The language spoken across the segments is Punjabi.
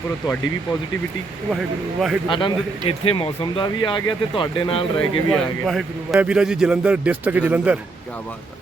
ਉੱਪਰੋਂ ਤੁਹਾਡੀ ਵੀ ਪੋਜ਼ਿਟਿਵਿਟੀ ਵਾਹਿਗੁਰੂ ਵਾਹਿਗੁਰੂ ਆਨੰਦ ਇੱਥੇ ਮੌਸਮ ਦਾ ਵੀ ਆ ਗਿਆ ਤੇ ਤੁਹਾਡੇ ਨਾਲ ਰਹਿ ਕੇ ਵੀ ਆ ਗਿਆ। ਵਾਹਿਗੁਰੂ ਮੈਂ ਵੀਰਾ ਜੀ ਜਲੰਧਰ ਡਿਸਟ੍ਰਿਕਟ ਜਲੰਧਰ। ਕੀ ਬਾਤ ਹੈ।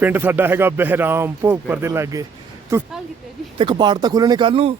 ਪਿੰਡ ਸਾਡਾ ਹੈਗਾ ਬਹਿਰਾਮ ਭੋਗਪੁਰ ਦੇ ਲਾਗੇ। ਤੁਸੀਂ ਕੱਲ ਕੀਤੇ ਜੀ। ਤੇ ਕਪਾੜ ਤਾਂ ਖੁੱਲਣੇ ਕੱਲ ਨੂੰ?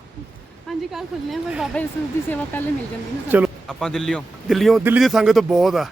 ਹਾਂਜੀ ਕੱਲ ਖੁੱਲਨੇ ਆ ਪਰ ਬਾਬਾ ਯਿਸੂ ਦੀ ਸੇਵਾ ਪਹਿਲੇ ਮਿਲ ਜਾਂਦੀ ਨਾ ਚਲੋ। ਆਪਾਂ ਦਿੱਲੀੋਂ। ਦਿੱਲੀੋਂ ਦਿੱਲੀ ਦੀ ਸੰਗਤ ਬਹੁਤ ਆ।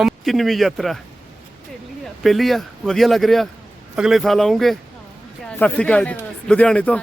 ਅਮ ਕਿੰਨਵੀਂ ਯਾਤਰਾ? ਪਹਿਲੀ ਆ ਪਹਿਲੀ ਆ? ਵਧੀਆ ਲੱਗ ਰਿਹਾ? ਅਗਲੇ ਸਾਲ ਆਉਂਗੇ? ਸਤਿ ਸ਼੍ਰੀ ਅਕਾਲ ਜੀ। ਲੁਧਿਆਣੇ ਤੋਂ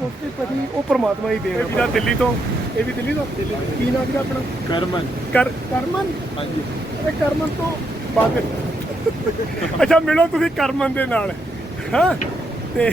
ਉੱਥੇ ਪਤੀ ਉਹ ਪ੍ਰਮਾਤਮਾ ਹੀ ਦੇਣ ਵੀਰਾ ਦਿੱਲੀ ਤੋਂ। ਇਹ ਵੀ ਦਿੱਲੀ ਤੋਂ? ਕੀ ਨਾਮ ਵੀਰਾ ਆਪਣਾ? ਕਰਮਨ। ਕਰ ਕਰਮਨ? ਹਾਂਜੀ। ਇਹ ਕਰਮਨ ਤੋਂ ਬਾਅਦ। ਅੱਛਾ ਮਿਲੋ ਤੁਸੀਂ ਕਰਮਨ ਦੇ ਨਾਲ। ਹਾਂ? ਤੇ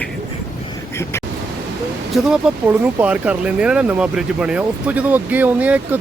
ਜਦੋਂ ਆਪਾਂ ਪੁਲ ਨੂੰ ਪਾਰ ਕਰ ਲੈਂਦੇ ਆ ਨਾ ਜਿਹੜਾ ਨਵਾਂ ਬ੍ਰਿਜ ਬਣਿਆ ਉਸ ਤੋਂ ਜਦੋਂ ਅੱਗੇ ਆਉਂਦੇ ਆ ਇੱਕ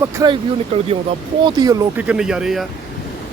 ਵੱਖਰਾ ਹੀ ਵਿਊ ਨਿਕਲ ਕੇ ਆਉਂਦਾ। ਬਹੁਤ ਹੀ ਅਲੌਕਿਕ ਨਜ਼ਾਰੇ ਆ।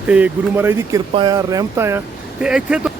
ਤੇ ਗੁਰੂ ਮਹਾਰਾਜ ਦੀ ਕਿਰਪਾ ਆ ਰਹਿਮਤਾਂ ਆ। ਤੇ ਇੱਥੇ ਤੋਂ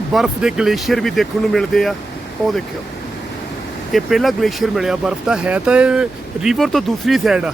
ਬਰਫ਼ ਦੇ ਗਲੇਸ਼ੀਅਰ ਵੀ ਦੇਖਣ ਨੂੰ ਮਿਲਦੇ ਆ। ਉਹ ਦੇਖਿਓ। ਇਹ ਪਹਿਲਾ ਗਲੇਸ਼ੀਅਰ ਮਿਲਿਆ ਬਰਫ਼ ਦਾ ਹੈ ਤਾਂ ਰਿਵਰ ਤੋਂ ਦੂਸਰੀ ਸਾਈਡ ਆ।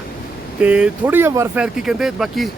ਤੇ ਥੋੜੀ ਜਿਹੀ ਬਰਫ਼ ਐਰ ਕੀ ਕਹਿੰਦੇ ਬਾਕੀ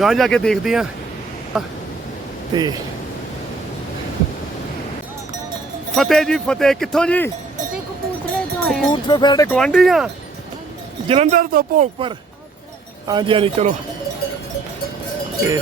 ਗਾਂ ਜਾ ਕੇ ਦੇਖਦੇ ਆ। ਤੇ ਫਤਿਹ ਜੀ ਫਤਿਹ। ਕਿੱਥੋਂ ਜੀ? ਅਸੀਂ ਕਪੂਰਥਲੇ ਤੋਂ ਆਏ ਕਪੂਰਥਲੇ ਫਿਰ ਗਵਾਂਢੀ ਆ। ਜਲੰਧਰ ਤੋਂ ਭੋਗਪੁਰ। ਹਾਂਜੀ ਹਾਂਜੀ ਚਲੋ। ਤੇ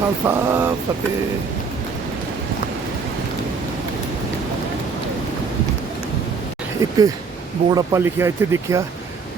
ਖਾਲਸਾ, ਫਤਿਹ। ਇੱਕ ਬੋਰਡ ਆਪਾਂ ਲਿਖਿਆ, ਇੱਥੇ ਦੇਖਿਆ,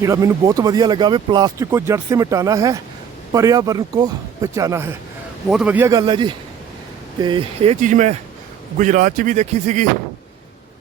ਜਿਹੜਾ ਮੈਨੂੰ ਬਹੁਤ ਵਧੀਆ ਲੱਗਾ ਵੀ ਪਲਾਸਟਿਕ ਕੋ ਜੜ ਸੇ ਮਿਟਾਣਾ ਹੈ, ਪਰਿਆਵਰਨ ਕੋ ਬਚਾਣਾ ਹੈ। ਬਹੁਤ ਵਧੀਆ ਗੱਲ ਹੈ ਜੀ। ਤੇ ਇਹ ਚੀਜ਼ ਮੈਂ ਗੁਜਰਾਤ 'ਚ ਵੀ ਦੇਖੀ ਸੀਗੀ।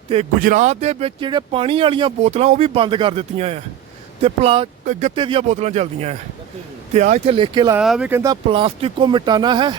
ਤੇ ਗੁਜਰਾਤ ਦੇ ਵਿੱਚ ਜਿਹੜੇ ਪਾਣੀ ਵਾਲੀਆਂ ਬੋਤਲਾਂ ਉਹ ਵੀ ਬੰਦ ਕਰ ਦਿੱਤੀਆਂ ਆ। ਤੇ ਪਲਾ ਗੱਤੇ ਦੀਆਂ ਬੋਤਲਾਂ ਚੱਲਦੀਆਂ ਆ। ਤੇ ਆ ਇੱਥੇ ਲਿਖ ਕੇ ਲਾਇਆ ਵੀ ਕਹਿੰਦਾ ਪਲਾਸਟਿਕ ਕੋ ਮਿਟਾਣਾ ਹੈ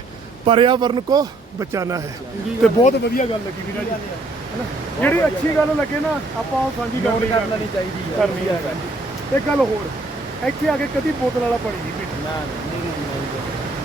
ਪਰਿਆਵਰਨ ਕੋ ਬਚਾਣਾ ਹੈ। ਤੇ ਬਹੁਤ ਵਧੀਆ ਗੱਲ ਲੱਗੀ ਵੀਰਾ ਜੀ। ਹਨਾ? ਜਿਹੜੀ ਅੱਛੀ ਗੱਲ ਲੱਗੇ ਨਾ ਆਪਾਂ ਉਹ ਸਾਂਝੀ ਗੱਲ ਚਾਹੀਦੀ ਹੈ। ਕਰਨੀ ਹੈ ਇੱਕ ਗੱਲ ਹੋਰ ਇੱਥੇ ਆ ਕੇ ਕਦੀ ਬੋਤਲ ਵਾਲਾ ਪਾਣੀ ਨਹੀਂ ਪੀਣਾ।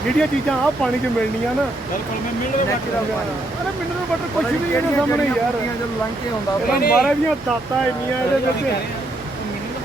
ਜਿਹੜੀਆਂ ਚੀਜ਼ਾਂ ਆ ਪਾਣੀ 'ਚ ਮਿਲਣੀਆਂ ਨਾ ਬਿਲਕੁਲ ਮੈਂ ਮਿਲਣ ਵਾਟਰ ਅਰੇ ਮਿਨਰਲ ਵਾਟਰ ਕੁਝ ਵੀ ਇਹਦੇ ਸਾਹਮਣੇ ਯਾਰ। ਜਦੋਂ ਲੰਘ ਹੁੰਦਾ ਉਹ 12 ਦੀਆਂ ਇੰਨੀਆਂ ਇਹਦੇ ਵਿੱਚ। ਮਿਨਰਲ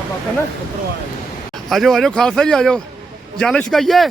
ਵਾਟਰ ਹੈ ਨਾ ਉੱਪਰੋਂ ਆਇਆ ਆਜੋ ਆਜੋ ਖਾਲਸਾ ਜੀ ਆਜੋ। ਜਲ ਛਕਾਈਏ।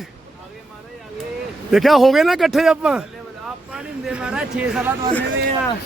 ਦੇਖਿਆ ਹੋ ਗਏ ਨਾ ਇਕੱਠੇ ਆਪਾਂ। ਆਪਾਂ ਨਹੀਂ ਹੁੰਦੇ ਮਾਰਾ 6 ਸਾਲਾਂ ਤੋਂ ਨਵੇਂ ਆ।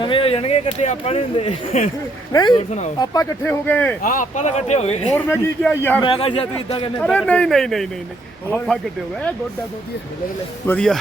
ਨਵੇਂ ਹੋ ਜਾਣਗੇ ਇਕੱਠੇ ਆਪਾਂ ਨਹੀਂ ਹੁੰਦੇ। ਨਹੀਂ ਆਪਾਂ ਇਕੱਠੇ ਹੋ ਗਏ। ਹਾਂ ਆਪਾਂ ਤਾਂ ਇਕੱਠੇ ਹੋ ਗਏ। ਹੋਰ ਮੈਂ ਕੀ ਕਿਹਾ ਯਾਰ? ਮੈਂ ਕਹਾਂ ਸ਼ਾਇਦ ਤੂੰ ਇਦਾਂ ਕਹਿੰਦੇ ਅਰੇ ਨਹੀਂ ਨਹੀਂ ਨਹੀਂ ਨਹੀਂ ਨਹੀਂ। ਆਪਾਂ ਇਕੱਠੇ ਹੋ ਗਏ। ਇਹ ਗੁੱਡ ਆ ਵਧੀਆ।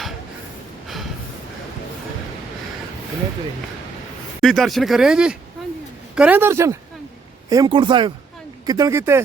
ਤੁਸੀਂ ਦਰਸ਼ਨ ਕਰੇ ਜੀ? ਹਾਂਜੀ। ਕਰੇ ਦਰਸ਼ਨ? ਹਾਂਜੀ। ਹੇਮਕੁੰਟ ਸਾਹਿਬ। ਹਾਂਜੀ। ਕਿੱਦਣ ਕੀਤੇ?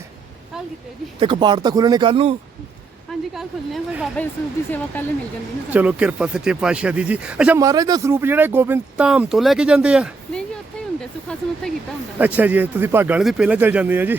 ਜੀ। ਤੇ ਕਪਾੜ ਤਾਂ ਖੁੱਲਣੇ ਕੱਲ ਨੂੰ? ਹਾਂਜੀ ਕੱਲ ਖੁੱਲਨੇ ਪਰ ਬਾਬਾ ਯਿਸੂ ਦੀ ਸੇਵਾ ਪਹਿਲੇ ਮਿਲ ਜਾਂਦੀ ਨਾ ਚਲੋ ਕਿਰਪਾ ਸੱਚੇ ਪਾਤਸ਼ਾਹ ਦੀ ਜੀ। ਅੱਛਾ ਮਹਾਰਾਜ ਦਾ ਸਰੂਪ ਜਿਹੜਾ ਇਹ ਗੋਬਿੰਦ ਧਾਮ ਤੋਂ ਲੈ ਕੇ ਜਾਂਦੇ ਆ? ਨਹੀਂ ਜੀ ਉੱਥੇ ਹੀ ਹੁੰਦੇ ਸੁਖਾ ਸਮ ਉੱਥੇ ਕੀਤਾ ਹੁੰਦਾ। ਅੱਛਾ ਜੀ ਤੁਸੀਂ ਭਾਗਾਂ ਦੀ ਪਹਿਲਾਂ ਚੱਲ ਜਾਂਦੇ ਆ ਜੀ।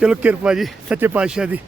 ਚਲੋ ਕਿਰਪਾ ਜੀ ਸੱਚੇ ਪਾਤਸ਼ਾਹ ਦੀ।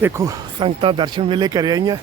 ਦੇਖੋ ਸੰਗਤਾਂ ਦਰਸ਼ਨ ਵੇਲੇ ਕਰ ਆਈਆਂ।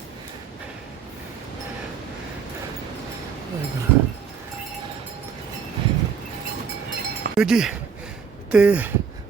ਵਾਹਿਗੁਰੂ ਜੀ ਤੇ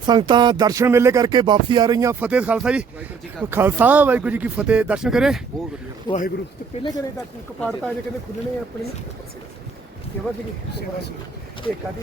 ਸੰਗਤਾਂ ਦਰਸ਼ਨ ਮੇਲੇ ਕਰਕੇ ਵਾਪਸੀ ਆ ਰਹੀਆਂ। ਫਤਿਹ ਖਾਲਸਾ ਜੀ। ਖਾਲਸਾ ਵਾਹਿਗੁਰੂ ਜੀ ਕੀ ਫਤਿਹ। ਦਰਸ਼ਨ ਕਰੇ? ਵਾਹਿਗੁਰੂ। ਤੇ ਪਹਿਲੇ ਕਰੇ ਤਾਂ ਜੇ ਕਹਿੰਦੇ ਖੁੱਲਣੇ ਆਪਣੇ। ਸੇਵਾ ਸੀ ਇਹ ਕਾਦੀ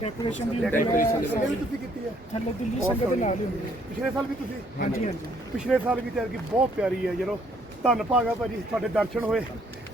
ਡੈਕੋਰੇਸ਼ਨ ਦੀ ਡੈਕੋਰੇਸ਼ਨ ਤੁਸੀਂ ਕੀਤੀ ਹੈ? ਥੱਲੇ ਦਿੱਲੀ ਸੰਗਤ ਦੇ ਨਾਲ ਹੀ ਹੁੰਦੀ ਹੈ। ਪਿਛਲੇ ਸਾਲ ਵੀ ਤੁਸੀਂ? ਹਾਂਜੀ ਹਾਂਜੀ। ਪਿਛਲੇ ਸਾਲ ਵੀ ਤਿਆਰ ਕੀ ਬਹੁਤ ਪਿਆਰੀ ਹੈ। ਜਦੋਂ ਧੰਨ ਭਾਗਾ ਭਾਜੀ ਤੁਹਾਡੇ ਦਰਸ਼ਨ ਹੋਏ।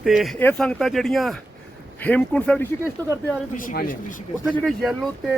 ਤੇ ਇਹ ਸੰਗਤਾਂ ਜਿਹੜੀਆਂ ਹੇਮਕੁੰਟ ਸਾਹਿਬ ਰਿਸ਼ੀਕੇਸ਼ ਤੋਂ ਕਰਦੇ ਆ ਰਹੇ ਤੁਸੀਂ? ਉੱਥੇ ਜਿਹੜੇ ਯੈਲੋ ਤੇ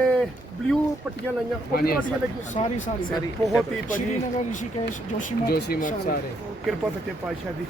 ਬਲੂ ਪੱਟੀਆਂ ਲਾਈਆਂ ਉਹ ਤੁਹਾਡੀਆਂ ਲੱਗੀਆਂ? ਸਾਰੀ ਸਾਰੀ। ਬਹੁਤ ਹੀ ਭਾਜੀ। ਰਿਸ਼ੀਕੇਸ਼ ਜੋਸ਼ੀਮਠ ਜੋਸ਼ੀਮਠ ਸਾਰੇ। ਕਿਰਪਾ ਸੱਚੇ ਪਾਤਸ਼ਾਹ ਦੀ।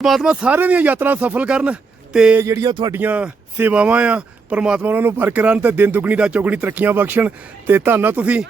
ਪਰਮਾਤਮਾ ਸਾਰਿਆਂ ਦੀਆਂ ਯਾਤਰਾ ਸਫਲ ਕਰਨ ਤੇ ਜਿਹੜੀਆਂ ਤੁਹਾਡੀਆਂ ਸੇਵਾਵਾਂ ਆ ਪਰਮਾਤਮਾ ਉਹਨਾਂ ਨੂੰ ਬਰਕਰਾਰ ਤੇ ਦਿਨ ਦੁਗਣੀ ਦਾ ਚੌਗਣੀ ਤਰੱਕੀਆਂ ਬਖਸ਼ਣ ਤੇ ਧੰਨਾ ਤੁਸੀਂ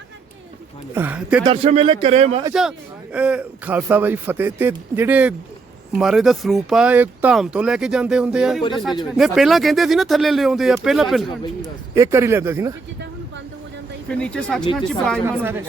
ਤੇ ਦਰਸ਼ਨ ਮੇਲੇ ਕਰੇ ਮਾ- ਅੱਛਾ ਅਹ ਖਾਲਸਾ ਬਾਈ ਫਤਿਹ। ਤੇ ਜਿਹੜੇ ਮਾਰੇ ਦਾ ਸਰੂਪ ਆ ਇਹ ਧਾਮ ਤੋਂ ਲੈ ਕੇ ਜਾਂਦੇ ਹੁੰਦੇ ਆ। ਨਹੀਂ ਪਹਿਲਾਂ ਕਹਿੰਦੇ ਸੀ ਨਾ ਥੱਲੇ ਲਿਆਉਂਦੇ ਆ ਪਹਿਲਾਂ ਪਹਿਲਾਂ। ਇੱਕ ਵਾਰੀ ਲੈਂਦਾ ਸੀ ਨਾ। ਜਿੱਦਾਂ ਹੁਣ ਬੰਦ ਹੋ ਜਾਂਦਾ ਫਿਰ ਨੀਚੇ ਸੱਚਖੰਡ ਚ ਬਰਾਜਮਾਨ ਹੁੰਦੇ?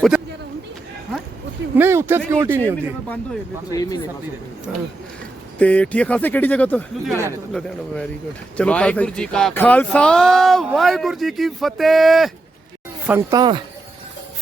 ਉੱਥੇ ਨਹੀਂ ਉੱਥੇ ਸਿਕਿਉਰਿਟੀ ਨਹੀਂ ਹੁੰਦੀ। ਬੰਦ ਤੇ ਠੀਕ ਹੈ ਖਾਲਸਾ ਕਿਹੜੀ ਜਗ੍ਹਾ ਤੋਂ? ਲੁਧਿਆਣਾ ਲੁਧਿਆਣਾ ਵੈਰੀ ਗੁੱਡ ਚਲੋ ਵਾਹਿਗੁਰੂ ਜੀ। ਕਾ ਖਾਲਸਾ ਵਾਹਿਗੁਰੂ ਜੀ ਕੀ ਫਤਿਹ। ਸੰਗਤਾਂ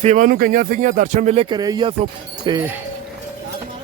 ਸੇਵਾ ਨੂੰ ਗਈਆਂ ਸੀਗੀਆਂ ਦਰਸ਼ਨ ਮੇਲੇ ਕਰਿਆ ਹੀ ਆ ਸੋ ਤੇ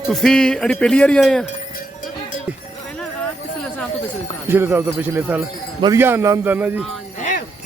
ਤੁਸੀਂ ਅੜੀ ਪਹਿਲੀ ਵਾਰੀ ਆਏ ਆ? ਪਿਛਲੇ ਸਾਲ ਤੋਂ ਪਿਛਲੇ ਸਾਲ। ਵਧੀਆ ਆਨੰਦ ਆ ਨਾ ਜੀ।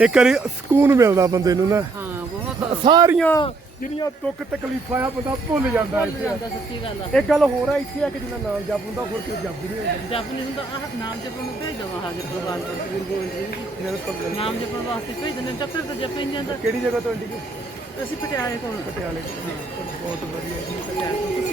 ਇੱਕ ਵਾਰੀ ਸਕੂਨ ਮਿਲਦਾ ਬੰਦੇ ਨੂੰ ਨਾ। ਹਾਂ ਬਹੁਤ। ਸਾਰੀਆਂ ਜਿਹੜੀਆਂ ਦੁੱਖ ਤਕਲੀਫਾਂ ਆ ਬੰਦਾ ਭੁੱਲ ਜਾਂਦਾ ਇੱਥੇ। ਇੱਕ ਗੱਲ ਹੋਰ ਆ ਇੱਥੇ ਆ ਕਿ ਜਿੰਨਾ ਨਾਮ ਜਪ ਹੁੰਦਾ ਹੋਰ ਕੋਈ ਜਪ ਨਹੀਂ ਹੁੰਦਾ। ਜਪ ਨਹੀਂ ਹੁੰਦਾ ਆਹ ਨਾਮ ਜਪਣ ਨੂੰ ਭੇਜ ਦਵਾ ਹਾਜ਼ਰ ਸਿੰਘ ਜੀ ਨਾਮ ਜਪਣ ਵਾਸਤੇ ਭੇਜ ਦਿੰਦੇ ਚੱਕਰ ਤਾਂ ਜਪੇ ਨਹੀਂ ਜਾਂਦਾ। ਕਿਹੜੀ ਜਗ੍ਹਾ ਤੋਂ ਆਂਟੀ ਅਸੀਂ ਪਟਿਆਲੇ ਕੋਲ ਪਟਿਆਲੇ ਬਹੁਤ ਵਧੀਆ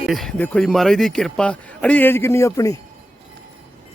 ਜੀ ਦੇਖੋ ਜੀ ਮਹਾਰਾਜ ਦੀ ਕਿਰਪਾ। ਅੜੀ ਏਜ ਕਿੰਨੀ ਆਪਣੀ?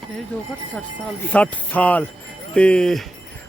ਦੋ ਘੱਟ 60 ਸਾਲ ਦੀ। 60 ਸਾਲ। ਤੇ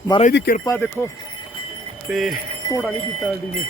ਮਹਾਰਾਜ ਦੀ ਕਿਰਪਾ ਦੇਖੋ। ਤੇ ਘੋੜਾ ਨਹੀਂ ਕੀਤਾ ਆਂਟੀ ਨੇ।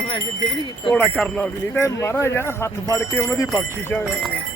ਮੈਂ ਜਿੱਦੇ ਵੀ ਨਹੀਂ ਕੀਤਾ। ਘੋੜਾ ਕਰਨਾ ਵੀ ਨਹੀਂ। ਤੇ ਮਹਾਰਾਜ ਆ ਹੱਥ ਫੜ ਕੇ ਉਹਨਾਂ ਦੀ ਬਖਸ਼ਿਸ਼ ਆ।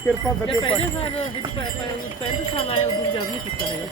ਕਿਰਪਾ ਜੇ ਸੱਚੇ ਪਹਿਲੇ ਸਾਲ ਇਹ ਪਹਿਲੇ ਸਾਲ ਆਇਆ ਉਦੋਂ ਜਦ ਨਹੀਂ ਕੀਤਾ ਹੈ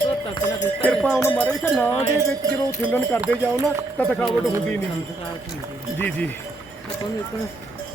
ਤੋਂ ਤੱਕ ਨਾ ਕੀਤਾ ਕਿਰਪਾ ਉਹਨਾਂ ਮਹਾਰਾਜ ਤੇ ਨਾਂ ਦੇ ਵਿੱਚ ਜਦੋਂ ਸਿਮਰਨ ਕਰਦੇ ਜਾਓ ਨਾ ਤਾਂ ਥਕਾਵਟ ਹੁੰਦੀ ਨਹੀਂ। ਜੀ ਜੀ।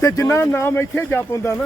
ਤੇ ਜਿੰਨਾ ਨਾਮ ਇੱਥੇ ਜਪ ਹੁੰਦਾ ਨਾ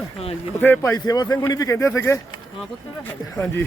ਉਥੇ ਭਾਈ ਸੇਵਾ ਸਿੰਘ ਹੁਣੀ ਵੀ ਕਹਿੰਦੇ ਸੀਗੇ ਹਾਂ ਪੁੱਤ। ਦਾ ਹੈ ਹਾਂਜੀ।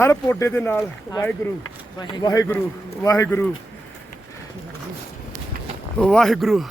ਹਰ ਪੋਡੇ ਦੇ ਨਾਲ ਵਾਹਿਗੁਰੂ। ਵਾਹਿਗੁਰੂ ਵਾਹਿਗੁਰੂ ਵਾਹਿਗੁਰੂ।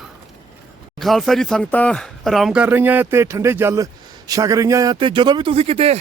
ਖਾਲਸਾ ਜੀ ਸੰਗਤਾਂ ਆਰਾਮ ਕਰ ਰਹੀਆਂ ਆ ਤੇ ਠੰਡੇ ਜਲ ਛਕ ਰਹੀਆਂ ਆ ਤੇ ਜਦੋਂ ਵੀ ਤੁਸੀਂ ਕਿਤੇ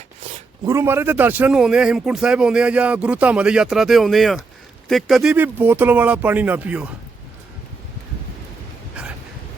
ਗੁਰੂ ਮਹਾਰਾਜ ਦੇ ਦਰਸ਼ਨ ਨੂੰ ਆਉਂਦੇ ਆ ਹਿਮਕੁੰਟ ਸਾਹਿਬ ਆਉਂਦੇ ਆ ਜਾਂ ਗੁਰੂ ਧਾਮਾਂ ਦੀ ਯਾਤਰਾ ਤੇ ਆਉਂਦੇ ਆ ਤੇ ਕਦੀ ਵੀ ਬੋਤਲ ਵਾਲਾ ਪਾਣੀ ਨਾ ਪੀਓ।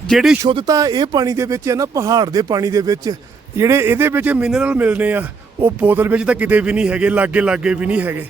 ਜਿਹੜੀ ਸ਼ੁੱਧਤਾ ਇਹ ਪਾਣੀ ਦੇ ਵਿੱਚ ਹੈ ਨਾ ਪਹਾੜ ਦੇ ਪਾਣੀ ਦੇ ਵਿੱਚ ਜਿਹੜੇ ਇਹਦੇ ਵਿੱਚ ਮਿਨਰਲ ਮਿਲਨੇ ਆ ਉਹ ਬੋਤਲ ਵਿੱਚ ਤਾਂ ਕਿਤੇ ਵੀ ਨਹੀਂ ਹੈਗੇ ਲਾਗੇ ਲਾਗੇ ਵੀ ਨਹੀਂ ਹੈਗੇ।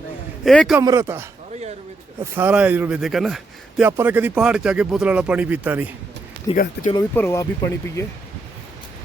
ਇਹ ਕਮਰਤ ਆ। ਸਾਰਾ ਆਯੁਰਵੈਦਿਕ ਹੈ ਨਾ। ਤੇ ਆਪਾਂ ਤਾਂ ਕਦੀ ਪਹਾੜ ਚ ਆ ਕੇ ਬੋਤਲ ਵਾਲਾ ਪਾਣੀ ਪੀਤਾ ਨਹੀਂ। ਠੀਕ ਆ? ਤੇ ਚਲੋ ਵੀ ਭਰੋ ਆਪ ਵੀ ਪਾਣੀ ਪੀਏ।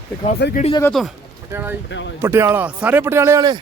ਤੇ ਖਾਲਸਾ ਜੀ ਕਿਹੜੀ ਜਗ੍ਹਾ ਤੋਂ? ਪਟਿਆਲਾ ਜੀ। ਪਟਿਆਲਾ। ਸਾਰੇ ਪਟਿਆਲੇ ਵਾਲੇ?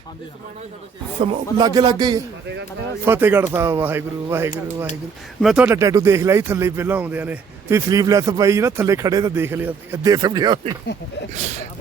ਸਮੋ- ਲਾਗੇ ਲਾਗੇ ਹੀ ਹੈ। ਫਤਿਹਗੜ੍ਹ ਸਾਹਿਬ ਵਾਹਿਗੁਰੂ ਵਾਹਿਗੁਰੂ ਵਾਹਿਗੁਰੂ। ਮੈਂ ਤੁਹਾਡਾ ਟੈਟੂ ਦੇਖ ਲਿਆ ਸੀ ਥੱਲੇ ਹੀ ਪਹਿਲਾਂ ਆਉਂਦਿਆਂ ਨੇ। ਤੁਸੀਂ ਸਲੀਵਲੈਸ ਪਾਈ ਨਾ ਥੱਲੇ ਖੜੇ ਤਾਂ ਦੇਖ ਲਿਆ ਸੀ ਦੇ ਸਭ ਗਿਆ।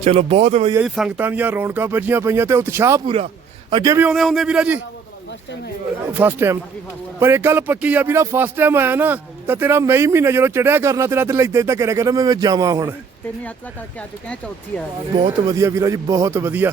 ਚਲੋ ਬਹੁਤ ਵਧੀਆ ਜੀ ਸੰਗਤਾਂ ਦੀਆਂ ਰੌਣਕਾਂ ਵੱਜੀਆਂ ਪਈਆਂ ਤੇ ਉਤਸ਼ਾਹ ਪੂਰਾ। ਅੱਗੇ ਵੀ ਆਉਂਦੇ ਹੁੰਦੇ ਵੀਰਾ ਜੀ? ਫਸਟ ਟਾਈਮ ਪਰ ਇੱਕ ਗੱਲ ਪੱਕੀ ਆ ਵੀਰਾ ਫਸਟ ਟਾਈਮ ਆਇਆ ਨਾ ਤਾਂ ਤੇਰਾ ਮਈ ਮਹੀਨਾ ਜਦੋਂ ਚੜਿਆ ਕਰਨਾ ਤੇਰਾ ਤੇ ਇਦਾਂ ਇਦਾਂ ਕਰਿਆ ਕਰਨਾ ਮੈਂ ਮੈਂ ਜਾਵਾਂ ਹੁਣ। ਤਿੰਨ ਯਾਤਰਾ ਕਰਕੇ ਆ ਚੁੱਕੇ ਹਾਂ ਚੌਥੀ ਆ। ਬਹੁਤ ਵਧੀਆ ਵੀਰਾ ਜੀ ਬਹੁਤ ਵਧੀਆ।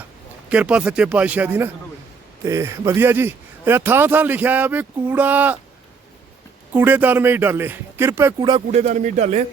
ਕਿਰਪਾ ਸੱਚੇ ਪਾਤਸ਼ਾਹ ਦੀ ਨਾ। ਤੇ ਵਧੀਆ ਜੀ। ਇਹ ਥਾਂ ਥਾਂ ਲਿਖਿਆ ਆ ਵੀ ਕੂੜਾ ਕੂੜੇਦਾਨ ਮੇਂ ਹੀ ਡਾਲੇ। ਕਿਰਪਾ ਕੂੜਾ ਕੂੜੇਦਾਨ ਮੇਂ ਹੀ ਡਾਲੇ।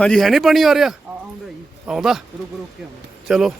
ਹਾਂਜੀ ਹੈ ਨਹੀਂ ਪਾਣੀ ਆ ਰਿਹਾ? ਆਉਂਦਾ ਜੀ। ਆਉਂਦਾ? ਰੁਕ ਰੁਕ ਕੇ ਆਉਂਦਾ। ਚਲੋ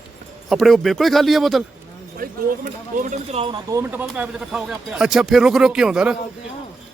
ਆਪਣੇ ਉਹ ਬਿਲਕੁਲ ਹੀ ਖਾਲੀ ਹੈ ਬੋਤਲ ਅੱਛਾ ਫਿਰ ਰੁਕ ਰੁਕ ਕੇ ਆਉਂਦਾ ਨਾ।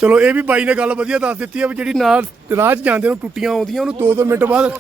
ਚਲੋ ਇਹ ਵੀ ਬਾਈ ਨੇ ਗੱਲ ਵਧੀਆ ਦੱਸ ਦਿੱਤੀ ਹੈ ਵੀ ਜਿਹੜੀ ਨਾਲ ਰਾਹ 'ਚ ਜਾਂਦੇ ਨੂੰ ਟੁੱਟੀਆਂ ਆਉਂਦੀਆਂ ਉਹਨੂੰ 2-2 ਮਿੰਟ ਬਾਅਦ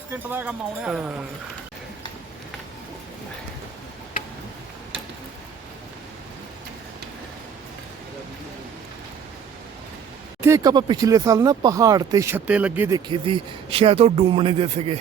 ਤੇ ਇੱਕ ਆਪਾਂ ਪਿਛਲੇ ਸਾਲ ਨਾ ਪਹਾੜ ਤੇ ਛੱਤੇ ਲੱਗੇ ਦੇਖੇ ਸੀ ਸ਼ਾਇਦ ਉਹ ਡੂਮਣੇ ਦੇ ਸੀਗੇ।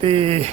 ਤੇ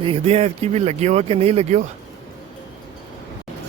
ਦੇਖਦੇ ਆ ਕੀ ਵੀ ਲੱਗੇ ਹੋਆ ਕਿ ਨਹੀਂ ਲੱਗੇ ਹੋ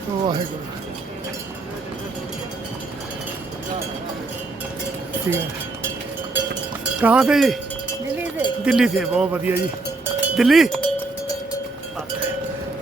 ਵਾਹਿਗੁਰੂ। ਠੀਕ ਹੈ। ਕਹਾਂ ਤੇ ਜੀ? ਦਿੱਲੀ ਦੇ ਦਿੱਲੀ ਸੇ ਬਹੁਤ ਵਧੀਆ ਜੀ। ਦਿੱਲੀ?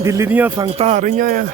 ਦਿੱਲੀ ਦੀਆਂ ਸੰਗਤਾਂ ਆ ਰਹੀਆਂ ਆ।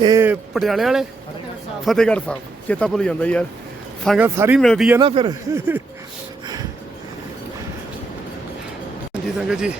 ਇਹ ਪਟਿਆਲੇ ਵਾਲੇ, ਫਤਿਹਗੜ੍ਹ ਸਾਹਿਬ, ਚੇਤਾ ਭੁੱਲ ਜਾਂਦਾ ਯਾਰ। ਸੰਗਤ ਸਾਰੀ ਮਿਲਦੀ ਹੈ ਨਾ ਫਿਰ। ਜੀ ਸੰਗਤ ਜੀ,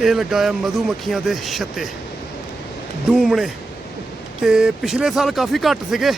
ਇਹ ਲੱਗਾ ਆ ਮਧੂ ਮੱਖੀਆਂ ਦੇ ਛੱਤੇ, ਡੂਮਣੇ। ਤੇ ਪਿਛਲੇ ਸਾਲ ਕਾਫੀ ਘੱਟ ਸੀਗੇ,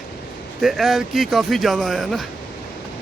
ਤੇ ਐਤਕੀ ਕਾਫੀ ਜ਼ਿਆਦਾ ਆਇਆ ਨਾ।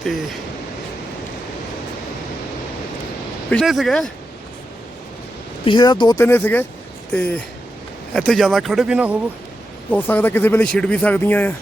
ਤੇ ਪਿਛਲੇ ਸੀਗੇ, ਪਿਛਲੇ ਦੋ ਤਿੰਨ ਸੀਗੇ, ਤੇ ਇੱਥੇ ਜ਼ਿਆਦਾ ਖੜੇ ਵੀ ਨਾ ਹੋਵੋ। ਹੋ ਸਕਦਾ ਕਿਸੇ ਵੇਲੇ ਛਿੜ ਵੀ ਸਕਦੀਆਂ ਆ।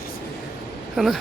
ਹੈਨਾ?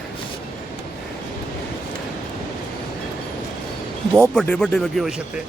ਬਹੁਤ ਵੱਡੇ ਵੱਡੇ ਲੱਗੇ ਹੋਏ ਛੱਤੇ।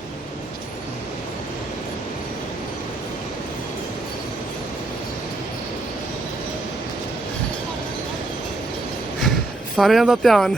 ਸਾਰਿਆਂ ਦਾ ਧਿਆਨ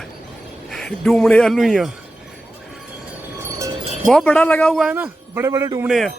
ਡੂਮਣੇ ਵੱਲ ਹੀ ਆ। ਬਹੁਤ ਬੜਾ ਲਗਾ ਹੁਆ ਹੈ ਨਾ, ਬੜੇ ਬੜੇ ਡੂਮਣੇ ਆ।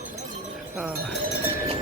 ਹਾਂ,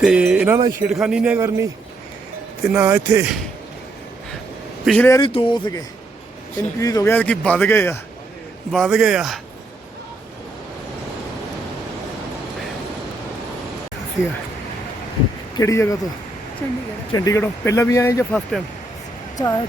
ਤੇ ਇਹਨਾਂ ਨਾਲ ਛੇੜਖਾਨੀ ਨਹੀਂ ਕਰਨੀ। ਤੇ ਨਾ ਇੱਥੇ ਪਿਛਲੇ ਵਾਰੀ ਦੋ ਸੀਗੇ। ਇਨਕਰੀਜ਼ ਹੋ ਗਿਆ ਕਿ ਵੱਧ ਗਏ ਆ ਵੱਧ ਗਏ ਆ। ਸੀਗਾ ਕਿਹੜੀ ਜਗ੍ਹਾ ਤੋਂ? ਚੰਡੀਗੜ੍ਹ। ਚੰਡੀਗੜ੍ਹੋਂ ਪਹਿਲਾਂ ਵੀ ਆਏ ਜਾਂ ਫਸਟ ਟਾਈਮ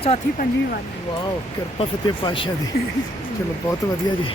ਚੌਥੀ ਪੰਜਵੀਂ ਵਾਰ। ਵਾਓ ਕਿਰਪਾ ਸੱਚੇ ਪਾਤਸ਼ਾਹ ਦੀ। ਚਲੋ ਬਹੁਤ ਵਧੀਆ ਜੀ।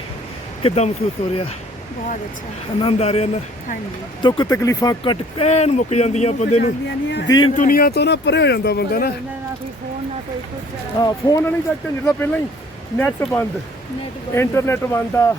ਕਿੱਦਾਂ ਮਹਿਸੂਸ ਹੋ ਰਿਹਾ? ਬਹੁਤ ਅੱਛਾ। ਆਨੰਦ ਆ ਰਿਹਾ ਨਾ। ਹਾਂਜੀ। ਦੁੱਖ ਤਕਲੀਫਾਂ ਕੱਟ ਕਹਿਣ ਮੁੱਕ ਜਾਂਦੀਆਂ ਬੰਦੇ ਨੂੰ। ਜਾਂਦੀਆਂ ਆ। ਦੀਨ ਦੁਨੀਆ ਤੋਂ ਨਾ ਪਰੇ ਹੋ ਜਾਂਦਾ ਬੰਦਾ ਨਾ। ਨਾ ਕੋਈ ਫੋਨ ਨਾ ਕੋਈ ਕੁਝ ਹਾਂ ਫੋਨ ਨਹੀਂ ਝੰਜਟ ਦਾ ਪਹਿਲਾਂ ਹੀ। ਨੈਟ ਬੰਦ। ਨੈਟ ਇੰਟਰਨੈਟ ਬੰਦ ਆ।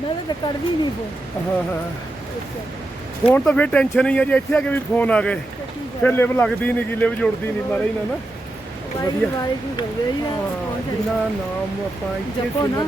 ਮੈਂ ਤਾਂ ਕੱਢਦੀ ਨਹੀਂ ਫੋਨ ਹਾਂ ਹਾਂ। ਫੋਨ ਤਾਂ ਫਿਰ ਟੈਨਸ਼ਨ ਹੀ ਹੈ ਜੇ ਇੱਥੇ ਆ ਕੇ ਵੀ ਫੋਨ ਆ ਗਏ। ਫਿਰ ਲਿਵ ਲੱਗਦੀ ਨਹੀਂ ਗੀ ਲਿਵ ਜੁੜਦੀ ਨਹੀਂ ਮਾਰਾ ਹੀ ਨਾ ਨਾ। ਵਧੀਆ ਵਾਹਿਗੁਰੂ ਕਰਦੇ ਹੀ ਆ ਹਾਂ, ਜਿੰਨਾ ਨਾਮ ਆਪਾਂ ਇੱਥੇ ਜਪੋ ਨਾ।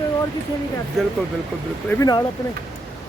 ਕੋਈ ਹੋਰ ਕਿੱਥੇ ਨਹੀਂ। ਕਰਦਾ ਬਿਲਕੁਲ ਬਿਲਕੁਲ ਬਿਲਕੁਲ। ਇਹ ਵੀ ਨਾਲ ਆਪਣੇ?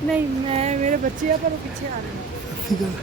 ਨਹੀਂ ਮੈਂ ਮੇਰੇ ਬੱਚੇ ਆ ਪਰ ਉਹ ਪਿੱਛੇ ਆ ਰਹੇ ਨੇ। ਸਤਿ ਸ਼੍ਰੀ ਅਕਾਲ।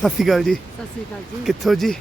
ਸਤਿ ਸ਼੍ਰੀ ਅਕਾਲ ਜੀ। ਸਤਿ ਸ਼੍ਰੀ ਅਕਾਲ ਜੀ। ਕਿੱਥੋਂ ਜੀ?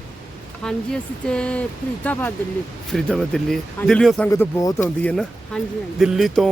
ਹਾਂਜੀ ਅਸੀਂ ਤੇ ਫਰੀਦਾਬਾਦ ਦਿੱਲੀ। ਫਰੀਦਾਬਾਦ ਦਿੱਲੀ। ਦਿੱਲੀੋਂ ਸੰਗਤ ਬਹੁਤ ਆਉਂਦੀ ਹੈ ਨਾ? ਹਾਂਜੀ ਹਾਂਜੀ। ਦਿੱਲੀ ਤੋਂ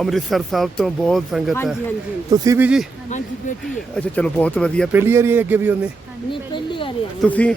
ਅੰਮ੍ਰਿਤਸਰ ਸਾਹਿਬ ਤੋਂ ਬਹੁਤ ਸੰਗਤ ਹਾਂਜੀ ਹੈ ਹਾਂਜੀ। ਤੁਸੀਂ ਵੀ ਜੀ? ਹਾਂਜੀ ਬੇਟੀ ਹੈ। ਅੱਛਾ ਚਲੋ ਬਹੁਤ ਵਧੀਆ। ਪਹਿਲੀ ਵਾਰੀ ਹੈ, ਅੱਗੇ ਵੀ ਆਉਂਦੇ ਨਹੀਂ ਪਹਿਲੀ ਵਾਰੀ ਆਈ ਤੁਸੀਂ?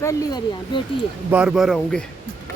ਪਹਿਲੀ ਵਾਰੀ ਆ ਬੇਟੀ ਹੈ। ਬਾਰ-ਬਾਰ ਆਉਂਗੇ।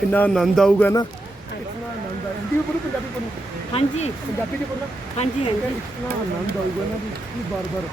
ਇੰਨਾ ਆਨੰਦ ਆਊਗਾ ਨਾ ਇਤਨਾ ਆਨੰਦ ਆ ਹਿੰਦੀ ਬੋਲੋ ਪੰਜਾਬੀ ਬੋਲੋ ਹਾਂਜੀ। ਪੰਜਾਬੀ ਚ ਬੋਲਣਾ? ਹਾਂਜੀ ਹਾਂਜੀ। ਇਤਨਾ ਆਨੰਦ ਆਊਗਾ ਨਾ ਵੀ ਬਾਰ-ਬਾਰ।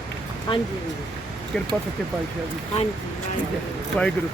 ਹਾਂਜੀ ਹਾਂਜੀ। ਕਿਰਪਾ ਸੱਚੇ ਪਾਤਸ਼ਾਹ ਦੀ। ਹਾਂਜੀ। ਵਾਹਿਗੁਰੂ।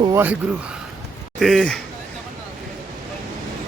ਵਾਹਿਗੁਰੂ। ਤੇ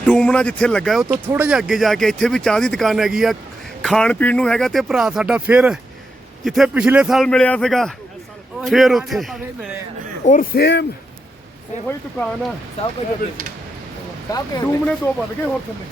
ਟੂਮਣਾ ਜਿੱਥੇ ਲੱਗਾ ਉਹ ਤੋਂ ਥੋੜਾ ਜਿਹਾ ਅੱਗੇ ਜਾ ਕੇ ਇੱਥੇ ਵੀ ਚਾਹ ਦੀ ਦੁਕਾਨ ਹੈਗੀ ਆ ਖਾਣ ਪੀਣ ਨੂੰ ਹੈਗਾ ਤੇ ਭਰਾ ਸਾਡਾ ਫਿਰ ਜਿੱਥੇ ਪਿਛਲੇ ਸਾਲ ਮਿਲਿਆ ਸੀਗਾ ਫਿਰ ਉੱਥੇ। ਔਰ ਸੇਮ ਇਹੋ ਹੀ ਦੁਕਾਨ ਆ। ਸਭ ਕੁਝ ਸਭ ਕੁਝ ਟੂਮਣੇ ਦੋ ਵੱਧ ਗਏ ਹੋਰ ਥੱਲੇ।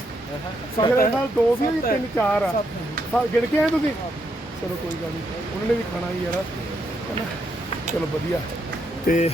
ਅਗਲੇ ਸਾਲ ਦੋ ਸੀ ਜੀ ਤਿੰਨ ਚਾਰ ਆ। ਗਿਣ ਕੇ ਆਏ ਤੁਸੀਂ? ਚਲੋ ਕੋਈ ਗੱਲ ਨਹੀਂ। ਉਹਨਾਂ ਨੇ ਵੀ ਖਾਣਾ ਹੀ ਯਾਰ? ਚਲੋ ਵਧੀਆ। ਤੇ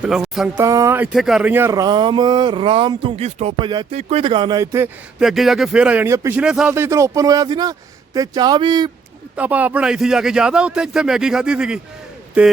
ਪਹਿਲਾਂ ਹੁਣ ਸੰਗਤਾਂ ਇੱਥੇ ਕਰ ਰਹੀਆਂ ਰਾਮ ਰਾਮ ਤੁੰਗੀ ਸਟਾਪੇਜ ਆ ਇੱਥੇ। ਇੱਕੋ ਹੀ ਦੁਕਾਨ ਆ ਇੱਥੇ। ਤੇ ਅੱਗੇ ਜਾ ਕੇ ਫੇਰ ਆ ਜਾਣੀ ਆ। ਪਿਛਲੇ ਸਾਲ ਤੇ ਜਦੋਂ ਓਪਨ ਹੋਇਆ ਸੀ ਨਾ ਤੇ ਚਾਹ ਵੀ ਆਪਾਂ ਆਪ ਬਣਾਈ ਸੀ ਜਾ ਕੇ। ਯਾਦ ਆ ਉੱਥੇ ਜਿੱਥੇ ਮੈਗੀ ਖਾਧੀ ਸੀਗੀ? ਤੇ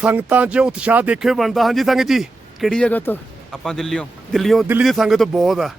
ਸੰਗਤਾਂ 'ਚ ਉਤਸ਼ਾਹ ਦੇਖਿਓ ਬਣਦਾ। ਹਾਂਜੀ ਸੰਗਤ ਜੀ ਕਿਹੜੀ ਜਗ੍ਹਾ ਤੋਂ? ਆਪਾਂ ਦਿੱਲੀੋਂ। ਦਿੱਲੀੋਂ ਦਿੱਲੀ ਦੀ ਸੰਗਤ ਬਹੁਤ ਆ।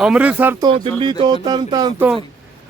ਅੰਮ੍ਰਿਤਸਰ ਤੋਂ ਦਿੱਲੀ ਤੋਂ ਤਰਨਤਾਰਨ ਤੋਂ।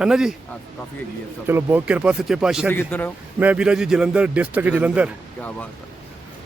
ਹੈਨਾ ਜੀ? ਕਾਫੀ ਹੈਗੀ ਹੈ ਸਭ। ਚਲੋ ਬਹੁਤ ਕਿਰਪਾ ਸੱਚੇ ਪਾਤਸ਼ਾਹ ਹੋ? ਮੈਂ ਵੀਰਾ ਜੀ ਜਲੰਧਰ ਡਿਸਟ੍ਰਿਕਟ ਜਲੰਧਰ ਕੀ ਬਾਤ ਹੈ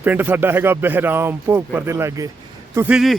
ਪਿੰਡ ਸਾਡਾ ਹੈਗਾ ਬਹਿਰਾਮ ਭੋਗਪੁਰ ਦੇ ਲਾਗੇ। ਤੁਸੀਂ ਜੀ?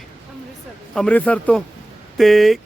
ਅੰਮ੍ਰਿਤਸਰ ਤੋਂ। ਤੇ।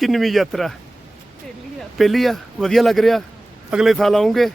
ਕਿੰਨਵੀਂ ਯਾਤਰਾ। ਪਹਿਲੀ ਆ? ਵਧੀਆ ਲੱਗ ਰਿਹਾ? ਅਗਲੇ ਸਾਲ ਆਉਂਗੇ?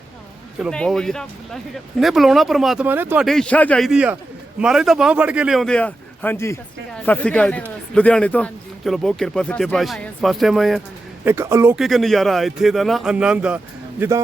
ਚਲੋ ਬਹੁਤ ਵਧੀਆ। ਨਹੀਂ ਬੁਲਾਉਣਾ ਪ੍ਰਮਾਤਮਾ ਨੇ ਤੁਹਾਡੀ ਇੱਛਾ ਚਾਹੀਦੀ ਆ। ਮਹਾਰਾਜ ਤਾਂ ਬਾਹ ਫੜ ਕੇ ਲਿਆਉਂਦੇ ਆ। ਹਾਂਜੀ ਸਤਿ ਸ਼੍ਰੀ ਅਕਾਲ ਜੀ। ਲੁਧਿਆਣੇ ਤੋਂ। ਚਲੋ ਬਹੁਤ ਕਿਰਪਾ ਸੱਚੇ ਪਾਤਸ਼ਾਹ ਫਸਟ ਟਾਈਮ ਆਏ ਆ। ਇੱਕ ਅਲੌਕਿਕ ਨਜ਼ਾਰਾ ਇੱਥੇ ਦਾ ਨਾ ਆਨੰਦ ਆ। ਜਿੱਦਾਂ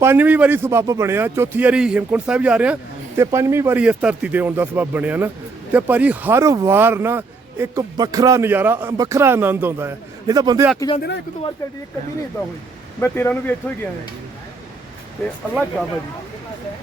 ਪੰਜਵੀਂ ਵਾਰੀ ਸਬੱਬ ਬਣਿਆ ਚੌਥੀ ਵਾਰੀ ਹੇਮਕੁੰਟ ਸਾਹਿਬ ਜਾ ਰਹੇ ਆ ਤੇ ਪੰਜਵੀਂ ਵਾਰੀ ਇਸ ਧਰਤੀ ਤੇ ਆਉਣ ਦਾ ਸਬੱਬ ਬਣਿਆ ਨਾ। ਤੇ ਭਾਜੀ ਹਰ ਵਾਰ ਨਾ ਇੱਕ ਵੱਖਰਾ ਨਜ਼ਾਰਾ ਵੱਖਰਾ ਆਨੰਦ ਆਉਂਦਾ ਹੈ ਨਹੀਂ ਤਾਂ ਬੰਦੇ ਅੱਕ ਜਾਂਦੇ ਨਾ ਇੱਕ ਦੋ ਵਾਰ ਚੱਲ ਜੀ ਕਦੀ ਨਹੀਂ ਇਦਾਂ ਹੋਈ। ਮੈਂ ਤੇਰਾ ਨੂੰ ਵੀ ਇੱਥੋਂ ਹੀ ਗਿਆ ਹਾਂ ਤੇ ਅੱਲਾ ਕਾ ਭਾਜੀ।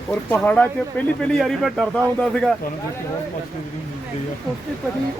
ਔਰ ਪਹਾੜਾਂ 'ਚ ਪਹਿਲੀ ਪਹਿਲੀ ਵਾਰੀ ਮੈਂ ਡਰਦਾ ਹੁੰਦਾ ਸੀਗਾ।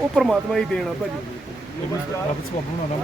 ਉਹ ਪ੍ਰਮਾਤਮਾ ਹੀ ਦੇਣਾ ਭਾਜੀ।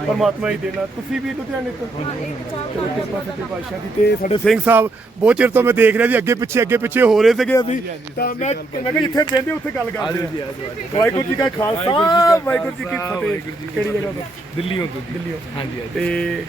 ਪਰਮਾਤਮਾ ਹੀ ਦੇਣਾ। ਤੁਸੀਂ ਵੀ ਲੁਧਿਆਣੇ ਤੋਂ ਚਲੋ ਕਿਰਪਾ ਸੱਚੇ ਪਾਤਸ਼ਾਹ ਦੀ। ਤੇ ਸਾਡੇ ਸਿੰਘ ਸਾਹਿਬ ਬਹੁਤ ਚਿਰ ਤੋਂ ਮੈਂ ਦੇਖ ਰਿਹਾ ਸੀ ਅੱਗੇ ਪਿੱਛੇ ਅੱਗੇ ਪਿੱਛੇ ਹੋ ਰਹੇ ਸੀਗੇ ਅਸੀਂ। ਤਾਂ ਮੈਂ ਮੈਂ ਕਿਹਾ ਜਿੱਥੇ ਬਹਿੰਦੇ ਉੱਥੇ ਗੱਲ ਕਰਦੇ ਆ। ਵਾਹਿਗੁਰੂ ਜੀ ਕਾ ਖਾਲਸਾ ਵਾਹਿਗੁਰੂ ਜੀ ਕੀ ਫਤਿਹ। ਕਿਹੜੀ ਜਗ੍ਹਾ ਤੋਂ? ਦਿੱਲੀੋਂ ਤੋਂ ਦਿੱਲੀੋਂ ਹਾਂਜੀ ਹਾਂਜੀ। ਤੇ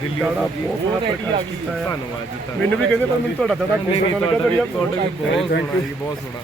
ਦਿੱਲੀੋਂ ਤੋਂ ਬਹੁਤ ਸੋਹਣਾ ਪ੍ਰਕਾਸ਼ ਕੀਤਾ ਹੈ ਧੰਨਵਾਦ ਜੀ ਧੰਨਵਾਦ। ਮੈਨੂੰ ਵੀ ਕਹਿੰਦੇ ਪਰ ਮੈਨੂੰ ਤੁਹਾਡਾ ਨਹੀਂ ਨਹੀਂ ਸੋਹਣਾ ਲੱਗਾ ਤੁਹਾਡਾ ਤੁਹਾਡੀ ਵੀ ਬਹੁਤ ਸੋਹਣਾ ਜੀ ਬਹੁਤ ਸੋਹਣਾ।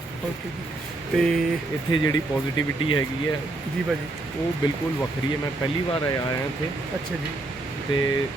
ਤੇ ਇੱਥੇ ਜਿਹੜੀ ਪੋਜ਼ਿਟਿਵਿਟੀ ਹੈਗੀ ਹੈ ਜੀ ਭਾਜੀ। ਉਹ ਬਿਲਕੁਲ ਵੱਖਰੀ ਹੈ। ਮੈਂ ਪਹਿਲੀ ਵਾਰ ਆਇਆ ਆਇਆ ਇੱਥੇ। ਅੱਛਾ ਜੀ। ਤੇ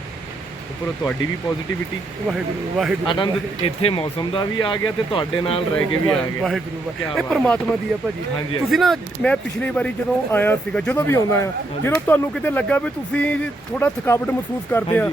ਉੱਪਰੋਂ ਤੁਹਾਡੀ ਵੀ ਪੋਜ਼ਿਟਿਵਿਟੀ ਵਾਹਿਗੁਰੂ ਵਾਹਿਗੁਰੂ ਆਨੰਦ ਇੱਥੇ ਮੌਸਮ ਦਾ ਵੀ ਆ ਗਿਆ ਤੇ ਤੁਹਾਡੇ ਨਾਲ ਰਹਿ ਕੇ ਵੀ ਆ ਗਿਆ। ਵਾਹਿਗੁਰੂ ਵਾਹਿਗੁਰੂ। ਇਹ ਪ੍ਰਮਾਤਮਾ ਦੀ ਆ ਭਾਜੀ। ਹਾਂਜੀ, ਤੁਸੀਂ ਨਾ ਮੈਂ ਪਿਛਲੀ ਵਾਰੀ ਜਦੋਂ ਆਇਆ ਸੀਗਾ ਜਦੋਂ ਵੀ ਆਉਂਦਾ ਆ ਜਦੋਂ ਤੁਹਾਨੂੰ ਕਿਤੇ ਲੱਗਾ ਵੀ ਤੁਸੀਂ ਥੋੜਾ ਥਕਾਵਟ ਮਹਿਸੂਸ ਕਰਦੇ ਆ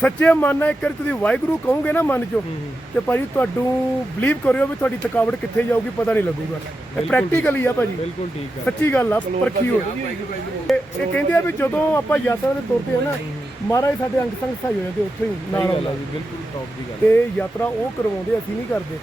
ਸੱਚੇ ਮਨ ਨਾਲ ਇੱਕ ਵਾਰੀ ਤੁਸੀਂ ਵਾਹਿਗੁਰੂ ਕਹੋਗੇ ਨਾ ਮਨ ਚੋਂ ਤੇ ਭਾਜੀ ਤੁਹਾਨੂੰ ਬਲੀਵ ਕਰਿਓ ਵੀ ਤੁਹਾਡੀ ਥਕਾਵਟ ਕਿੱਥੇ ਜਾਊਗੀ ਪਤਾ ਨਹੀਂ ਲੱਗੂਗਾ। ਇਹ ਪ੍ਰੈਕਟੀਕਲੀ ਆ ਭਾਜੀ। ਬਿਲਕੁਲ ਠੀਕ ਹੈ ਸੱਚੀ ਗੱਲ ਆ ਪਰਖੀ ਹੋ ਇਹ ਇਹ ਕਹਿੰਦੇ ਆ ਵੀ ਜਦੋਂ ਆਪਾਂ ਯਾਤਰਾ ਤੇ ਤੁਰਦੇ ਆ ਨਾ ਮਹਾਰਾਜ ਸਾਡੇ ਅੰਗ ਸੰਗ ਸਹਾਈ ਹੋ ਜਾਂਦੇ ਉੱਥੇ ਹੀ ਨਾਲ ਆਉਂਦਾ ਬਿਲਕੁਲ ਟੌਪ ਦੀ ਗੱਲ ਤੇ ਯਾਤਰਾ ਉਹ ਕਰਵਾਉਂਦੇ ਅਸੀਂ ਨਹੀਂ ਕਰਦੇ।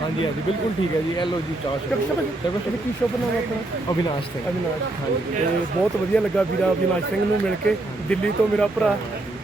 ਹਾਂਜੀ ਹਾਂਜੀ ਬਿਲਕੁਲ ਠੀਕ ਹੈ ਜੀ ਐਲੋ ਜੀ ਚਾਹ ਤੇ ਕੀ ਸ਼ੁਭ ਨਾਮ ਆਪਣਾ? ਅਵਿਨਾਸ਼ ਸਿੰਘ। ਅਵਿਨਾਸ਼। ਤੇ ਬਹੁਤ ਵਧੀਆ ਲੱਗਾ ਵੀਰਾ ਅਵਿਨਾਸ਼ ਸਿੰਘ ਨੂੰ ਮਿਲ ਕੇ ਦਿੱਲੀ ਤੋਂ ਮੇਰਾ ਭਰਾ।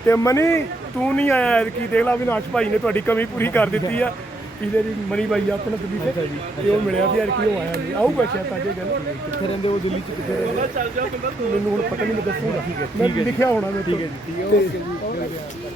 ਤੇ ਮਨੀ ਤੂੰ ਨਹੀਂ ਆਇਆ ਕੀ ਦੇਖ ਲਾ ਅਵਿਨਾਸ਼ ਭਾਈ ਨੇ ਤੁਹਾਡੀ ਕਮੀ ਪੂਰੀ ਕਰ ਦਿੱਤੀ ਆ। ਪਿਛਲੇ ਦੀ ਮਨੀ ਬਾਈ ਆਪਣਾ ਦਿੱਲੀ ਤੇ ਤੇ ਉਹ ਮਿਲਿਆ ਸੀ ਯਾਰ ਕੀ ਉਹ ਆਇਆ ਨਹੀਂ ਆਊਗਾ ਸ਼ਾਇਦ ਤਾਂ ਗੱਲ ਕਿੱਥੇ ਰਹਿੰਦੇ ਉਹ ਦਿੱਲੀ ਚ ਕਿੱਥੇ ਰਹਿੰਦੇ ਮੈਨੂੰ ਹੁਣ ਪਤਾ ਨਹੀਂ ਮੈਂ ਦੱਸੂਗਾ। ਠੀਕ ਹੈ ਮੈਂ ਲਿਖਿਆ ਹੋਣਾ ਮੈਂ ਠੀਕ ਹੈ ਜੀ ਠੀਕ ਹੈ।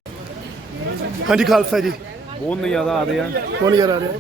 ਹਾਂਜੀ ਖਾਲਸਾ ਜੀ। ਬਹੁਤ ਨਜ਼ਾਰਾ ਆ ਰਿਹਾ ਕੌਣ ਯਾਰ ਆ ਰਿਹਾ?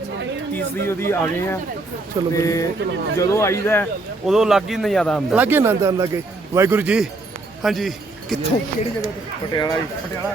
ਤੀਸਰੀ ਉਹਦੀ ਆ ਗਏ ਆ। ਚਲੋ ਤੇ ਜਦੋਂ ਆਈਦਾ ਉਦੋਂ ਲੱਗ ਹੀ ਨਜ਼ਾਰਾ ਆਉਂਦਾ ਲੱਗੇ ਆਉਣ ਲੱਗੇ ਵਾਹਿਗੁਰੂ ਜੀ। ਹਾਂਜੀ। ਕਿੱਥੋਂ? ਕਿਹੜੀ ਜਗ੍ਹਾ ਤੋਂ? ਪਟਿਆਲਾ ਹੀ ਪਟਿਆਲਾ।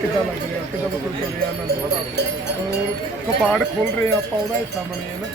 ਕਿੱਦਾਂ ਲੱਗ ਰਿਹਾ? ਕਿੱਦਾਂ ਮਤਲਬ ਚੱਲ ਰਿਹਾ ਆਨੰਦ ਔਰ ਕਪਾੜ ਖੋਲ ਰਹੇ ਆ ਆਪਾਂ ਉਹਦਾ ਹਿੱਸਾ ਬਣੇ ਆ ਨਾ।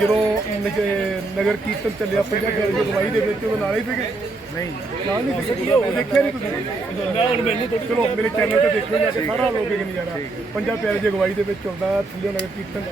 ਜਦੋਂ ਨਗ- ਨਗਰ ਕੀਰਤਨ ਚੱਲਿਆ ਪੰਜਾਬ ਦੇ ਅਗਵਾਈ ਦੇ ਵਿੱਚ ਉਹ ਨਾਲ ਹੀ ਸੀਗੇ? ਨਹੀਂ। ਨਾਲ ਨਹੀਂ ਸੀਗੇ? ਉਹ ਦੇਖਿਆ ਨਹੀਂ ਤੁਸੀਂ? ਨਾ ਹੁਣ ਮੈਨੂੰ ਚਲੋ ਮੇਰੇ ਚੈਨਲ ਤੇ ਦੇਖੋ ਜਾ ਕੇ ਸਾਰਾ ਲੋਕ ਇਹ ਨਜ਼ਾਰਾ। ਪੰਜਾਬ ਪਿਆਰੇ ਦੀ ਅਗਵਾਈ ਦੇ ਵਿੱਚ ਆਉਂਦਾ ਥੱਲੇ ਨਗਰ ਕੀਰਤਨ।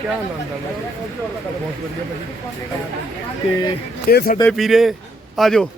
ਕੀ ਆਨੰਦ ਆ ਬਹੁਤ ਵਧੀਆ ਭਾਜੀ ਤੇ ਇਹ ਸਾਡੇ ਵੀਰੇ ਆਜੋ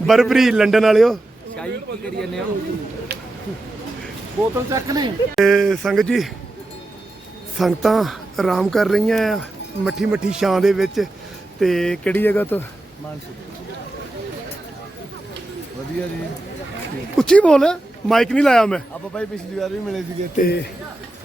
ਬਰਬਰੀ ਲੰਡਨ ਵਾਲਿਓ। ਸ਼ਾਹੀ ਕੀ ਕਰੀ ਜਾਂਦੇ ਹੋ ਬੋਤਲ ਚੱਕ ਨਹੀਂ। ਤੇ ਸੰਗਤ ਜੀ ਸੰਗਤਾਂ ਆਰਾਮ ਕਰ ਰਹੀਆਂ ਆ ਮੱਠੀ ਮੱਠੀ ਛਾਂ ਦੇ ਵਿੱਚ। ਤੇ ਕਿਹੜੀ ਜਗ੍ਹਾ ਤੋਂ? ਵਧੀਆ ਜੀ। ਉੱਚੀ ਬੋਲ ਮਾਈਕ ਨਹੀਂ ਲਾਇਆ ਮੈਂ। ਆਪਾਂ ਭਾਈ ਪਿਛਲੀ ਵਾਰ ਵੀ ਮਿਲੇ ਸੀਗੇ ਤੇ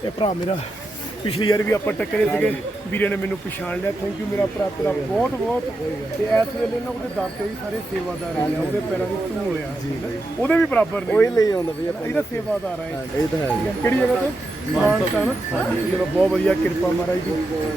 ਇਹ ਭਰਾ ਮੇਰਾ ਪਿਛਲੀ ਵਾਰ ਵੀ ਆਪਾਂ ਟੱਕਰੇ ਸੀਗੇ। ਵੀਰੇ ਨੇ ਮੈਨੂੰ ਪਛਾਣ ਲਿਆ। ਥੈਂਕ ਯੂ ਮੇਰਾ ਭਰਾ ਤੇਰਾ ਬਹੁਤ ਬਹੁਤ। ਤੇ ਇਸ ਵੇਲੇ ਨਾ ਉਹਦੇ ਦਰ ਤੇ ਵੀ ਸਾਰੇ ਸੇਵਾਦਾਰ ਆ। ਉਹਦੇ ਪੈਰਾਂ ਦੀ ਧੂਲ ਆ ਉਹਦੇ ਵੀ ਬਰਾਬਰ ਨੇ। ਕੋਈ ਲਈ ਆਉਂਦਾ ਆਪਾਂ ਇਹਦਾ ਸੇਵਾਦਾਰ ਆ ਇਹ। ਤਾਂ ਹੈ ਕਿਹੜੀ ਜਗ੍ਹਾ ਤੋਂ? ਮਾਨਸਾ ਚਲੋ ਬਹੁਤ ਵਧੀਆ। ਕਿਰਪਾ ਮਹਾਰਾਜ ਦੀ।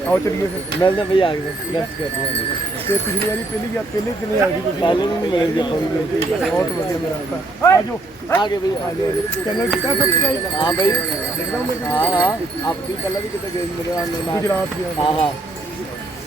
ਆਓ ਚਲੀਏ ਫਿਰ। ਮਿਲਦੇ ਭਈ ਆ ਗਏ ਕਰ ਦਿਓ। ਤੇ ਪਿਛਲੀ ਵਾਰੀ ਪਹਿਲੀ ਗਿਆ ਪਹਿਲੇ ਕਿਨੇ ਆ ਗਈ ਤੁਸੀਂ? ਪਹਿਲੇ ਨੂੰ ਨਹੀਂ ਮਿਲੇ ਜੀ ਆਪਾਂ ਵੀ ਬਹੁਤ ਵਧੀਆ ਮੇਰਾ ਭਰਾ ਆਜੋ। ਆ ਗਏ ਭਈ ਆ ਗਏ। ਚੈਨਲ ਕੀਤਾ ਸਬਸਕ੍ਰਾਈਬ ਹਾਂ ਭਈ ਹਾਂ ਹਾਂ। ਆਪ ਵੀ ਪਹਿਲਾਂ ਵੀ ਕਿਤੇ ਗਏ ਮੇਰੇ ਨਾਲ ਗੁਜਰਾਤ ਗਿਆ ਹਾਂ ਹਾਂ।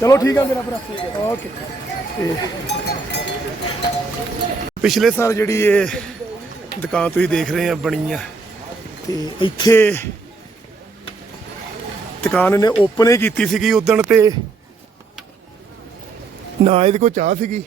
ਚਲੋ ਠੀਕ ਆ ਮੇਰਾ ਭਰਾ। ਓਕੇ ਤੇ ਪਿਛਲੇ ਸਾਲ ਜਿਹੜੀ ਇਹ ਦੁਕਾਨ ਤੁਸੀਂ ਦੇਖ ਰਹੇ ਆ ਬਣੀ ਆ ਤੇ ਇੱਥੇ ਦੁਕਾਨ ਇਹਨੇ ਓਪਨ ਹੀ ਕੀਤੀ ਸੀਗੀ ਉਦਣ ਤੇ ਨਾ ਇਹਦੇ ਕੋਲ ਚਾਹ ਸੀਗੀ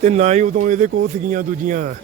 ਤੇ ਨਾ ਹੀ ਉਦੋਂ ਇਹਦੇ ਕੋਲ ਸੀਗੀਆਂ ਦੂਜੀਆਂ।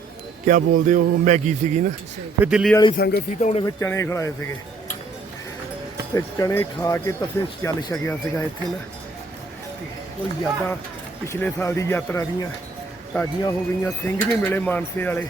ਕਿਆ ਬੋਲਦੇ ਉਹ, ਮੈਗੀ ਸੀਗੀ ਨਾ। ਫਿਰ ਦਿੱਲੀ ਵਾਲੀ ਸੰਗਤ ਸੀ ਤਾਂ ਉਹਨੇ ਫਿਰ ਚਣੇ ਖਿਲਾਏ ਸੀਗੇ। ਤੇ ਚਣੇ ਖਾ ਕੇ ਤਾਂ ਫਿਰ ਚੱਲ ਛਕਿਆ ਸੀਗਾ ਇੱਥੇ ਨਾ। ਉਹ ਯਾਦਾਂ ਪਿਛਲੇ ਸਾਲ ਦੀ ਯਾਤਰਾ ਦੀਆਂ ਤਾਜ਼ੀਆਂ ਹੋ ਗਈਆਂ। ਸਿੰਘ ਵੀ ਮਿਲੇ ਮਾਨਸੇ ਵਾਲੇ।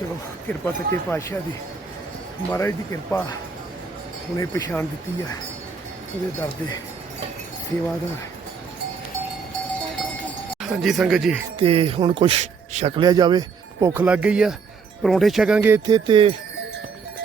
ਚਲੋ, ਕਿਰਪਾ ਸੱਚੇ ਪਾਤਸ਼ਾਹ ਦੀ। ਮਹਾਰਾਜ ਦੀ ਕਿਰਪਾ ਹੁਣੇ ਪਛਾਣ ਦਿੱਤੀ ਆ। ਉਹਦੇ ਦਰ ਦੇ ਸੇਵਾਦਾਰ। ਹਾਂਜੀ ਸੰਗਤ ਜੀ, ਤੇ ਹੁਣ ਕੁਛ ਛਕ ਲਿਆ ਜਾਵੇ, ਭੁੱਖ ਲੱਗ ਗਈ ਆ, ਪਰੌਂਠੇ ਛਕਾਂਗੇ ਇੱਥੇ ਤੇ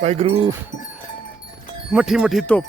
ਵਾਹਿਗੁਰੂ, ਮੱਠੀ ਮੱਠੀ ਧੁੱਪ,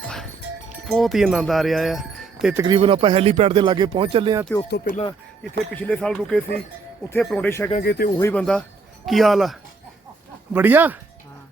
ਬਹੁਤ ਹੀ ਆਨੰਦ ਆ ਰਿਹਾ ਆ। ਤੇ ਤਕਰੀਬਨ ਆਪਾਂ ਹੈਲੀਪੈਡ ਦੇ ਲਾਗੇ ਪਹੁੰਚ ਚੱਲੇ ਆ ਤੇ ਉਸ ਤੋਂ ਪਹਿਲਾਂ ਇੱਥੇ ਪਿਛਲੇ ਸਾਲ ਰੁਕੇ ਸੀ, ਉੱਥੇ ਪਰੌਂਠੇ ਛਕਾਂਗੇ ਤੇ ਉਹੀ ਬੰਦਾ, ਕੀ ਹਾਲ ਆ? ਬੜੀਆ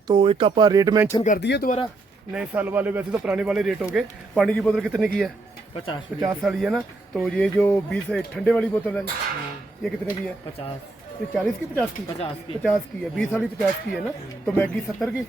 ਤੋ ਇੱਕ ਆਪਾਂ ਰੇਟ ਮੈਂਸ਼ਨ ਕਰ ਦਈਏ ਦੁਬਾਰਾ। ਨਵੇਂ ਸਾਲ ਵਾਲੇ ਵੈਸੇ ਤਾਂ ਪੁਰਾਣੇ ਵਾਲੇ ਰੇਟ ਹੋਗੇ ਪਾਣੀ ਦੀ ਬੋਤਲ ਕਿੰਨੇ ਕੀ ਹੈ? पचास वाली है ना? तो ये जो बीस ठंडे वाली बोतल है हाँ। ये कितने की है? पचास। ये चालीस की पचास की? पचास की। पचास की है। बीस हाँ। वाली पचास की है ना? तो मैगी सत्तर की?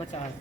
पचास।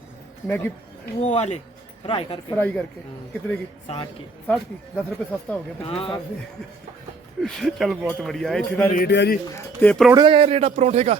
मैगी वो वाले फ्राई करके। फ्राई करके। हाँ। कितने की? साठ की। साठ की? दस रुपये सस्ता हो गया पिछले साल से। चल बहुत बढ़िया है। इतना रेट है जी। तो परौंठे का क्या रेट है? परौंठे का?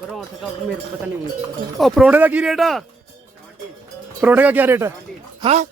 परौंठे का मेरे को पता नहीं और परौंठे का की रेट है? परौंठे का क्या रेट है? हाँ?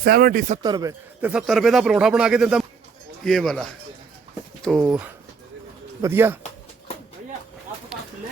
70 70 ਰੁਪਏ ਤੇ 70 ਰੁਪਏ ਦਾ ਪਰੌਂਠਾ ਬਣਾ ਕੇ ਦਿੰਦਾ ਇਹ ਵਾਲਾ ਤੋ ਵਧੀਆ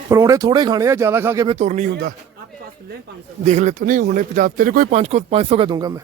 ਪਰੌਂਠੇ ਥੋੜੇ ਖਾਣੇ ਆ ਜ਼ਿਆਦਾ ਖਾ ਕੇ ਫੇ ਤੁਰ ਨਹੀਂ ਹੁੰਦਾ आपके पास ले पाँच सौ ਦੇਖ ਲੈ ਤੂੰ ਨਹੀਂ ਹੁਣੇ 50 ਤੇਰੇ ਕੋਈ 5 ਕੋ 500 का दूंगा मैं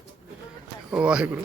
ਵਾਹਿਗੁਰੂ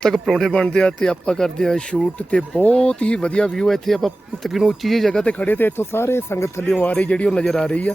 ਤੱਕ ਪਰੌਂਠੇ ਬਣਦੇ ਆ ਤੇ ਆਪਾਂ ਕਰਦੇ ਆ ਸ਼ੂਟ ਤੇ ਬਹੁਤ ਹੀ ਵਧੀਆ ਵਿਊ ਹੈ ਇੱਥੇ ਆਪਾਂ ਤਕਰੀਬਨ ਉੱਚੀ ਜਿਹੀ ਜਗ੍ਹਾ ਤੇ ਖੜੇ ਤੇ ਇੱਥੋਂ ਸਾਰੇ ਸੰਗਤ ਥੱਲੇੋਂ ਆ ਰਹੀ ਜਿਹੜੀ ਉਹ ਨਜ਼ਰ ਆ ਰਹੀ ਆ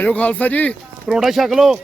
ਆਜੋ ਖਾਲਸਾ ਜੀ ਪਰੌਂਠਾ ਛਕ ਲਓ।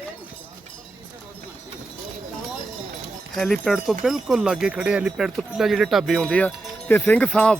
ਹੈਲੀਪੈਡ ਤੋਂ ਬਿਲਕੁਲ ਲਾਗੇ ਖੜੇ ਹੈਲੀਪੈਡ ਤੋਂ ਪਹਿਲਾਂ ਜਿਹੜੇ ਢਾਬੇ ਆਉਂਦੇ ਆ ਤੇ ਸਿੰਘ ਸਾਹਿਬ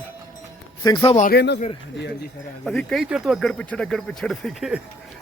ਸਿੰਘ ਸਾਹਿਬ ਆ ਗਏ ਨਾ ਫਿਰ? ਜੀ ਹਾਂਜੀ ਸਰ ਆ ਗਏ। ਅਸੀਂ ਕਈ ਚਿਰ ਤੋਂ ਅੱਗੜ ਪਿੱਛੜ ਅੱਗੜ ਪਿੱਛੜ ਸੀਗੇ।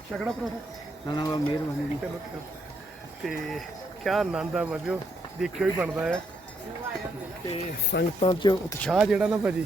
ਛਕਣਾ ਪਰੌਂਠਾ? ਨਾ ਨਾ ਮਿਹਰਬਾਨੀ ਜੀ। ਚਲੋ ਤੇ ਕੀ ਆਨੰਦ ਆ ਵਜੋ ਦੇਖਿਓ ਹੀ ਬਣਦਾ ਆ। ਤੇ ਸੰਗਤਾਂ 'ਚ ਉਤਸ਼ਾਹ ਜਿਹੜਾ ਨਾ ਭਾਜੀ।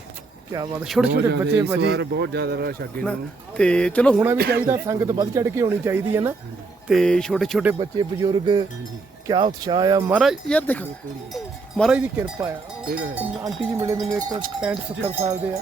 ਕਿਆ ਬਾਤ ਛੋਟੇ ਛੋਟੇ ਬੱਚੇ ਭਾਜੀ। ਬਹੁਤ ਜ਼ਿਆਦਾ ਰਸ਼ ਅੱਗੇ ਨਾ ਤੇ ਚਲੋ ਹੋਣਾ ਵੀ ਚਾਹੀਦਾ ਸੰਗਤ ਵੱਧ ਚੜ ਕੇ ਹੋਣੀ ਚਾਹੀਦੀ ਹੈ ਨਾ। ਤੇ ਛੋਟੇ ਛੋਟੇ ਬੱਚੇ ਬਜ਼ੁਰਗ ਕਿਆ ਉਤਸ਼ਾਹ ਆ। ਮਹਾਰਾਜ ਯਾਰ ਦੇਖ ਮਹਾਰਾਜ ਦੀ ਕਿਰਪਾ ਆ। ਆਂਟੀ ਜੀ ਮਿਲੇ ਮੈਨੂੰ ਇੱਕ 65 70 ਸਾਲ ਦੇ ਆ।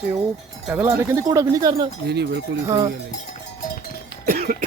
ਤੇ ਉਹ ਪੈਦਲ ਆ ਰਹੇ ਕਹਿੰਦੇ ਘੋੜਾ ਵੀ ਨਹੀਂ ਕਰਨਾ। ਨਹੀਂ ਨਹੀਂ ਬਿਲਕੁਲ ਹੀ ਹਾਂ। ਸਹੀ ਗੱਲ ਹੈ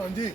ਹਾਂਜੀ।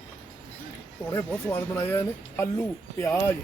ਥੋੜੇ ਬਹੁਤ ਸਵਾਦ ਬਣਾਏ ਆ ਨੇ ਆਲੂ ਪਿਆਜ਼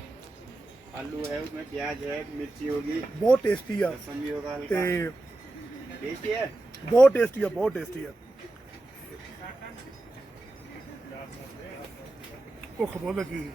आलू है उसमें प्याज है मिर्ची होगी ਬਹੁਤ ਟੇਸਟੀ ਆ लहसुन भी होगा हल्का ਤੇ टेस्टी है ਬਹੁਤ ਟੇਸਟੀ ਆ ਬਹੁਤ ਟੇਸਟੀ ਆ ਭੁੱਖ ਬਹੁਤ ਲੱਗੀ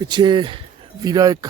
ਪਿੱਛੇ ਵੀਰਾ ਇੱਕ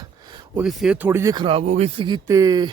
ਉਹਦੀ ਸਿਹਤ ਥੋੜੀ ਜਿਹੀ ਖਰਾਬ ਹੋ ਗਈ ਸੀਗੀ ਤੇ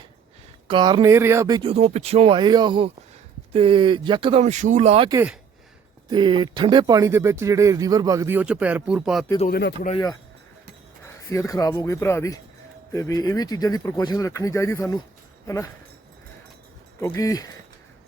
ਕਾਰਨ ਇਹ ਰਿਹਾ ਵੀ ਜਦੋਂ ਪਿੱਛੋਂ ਆਏ ਆ ਉਹ ਤੇ ਯਕਦਮ ਸ਼ੂ ਲਾ ਕੇ ਤੇ ਠੰਡੇ ਪਾਣੀ ਦੇ ਵਿੱਚ ਜਿਹੜੇ ਰਿਵਰ ਵਗਦੀ ਉਹ ਚ ਪੈਰ ਪੂਰ ਪਾਤੇ ਤੇ ਉਹਦੇ ਨਾਲ ਥੋੜਾ ਜਿਹਾ ਸਿਹਤ ਖਰਾਬ ਹੋ ਗਈ ਭਰਾ ਦੀ। ਤੇ ਵੀ ਇਹ ਵੀ ਚੀਜ਼ਾਂ ਦੀ ਪ੍ਰੀਕਾਸ਼ਨ ਰੱਖਣੀ ਚਾਹੀਦੀ ਸਾਨੂੰ ਹਨਾ? ਕਿਉਂਕਿ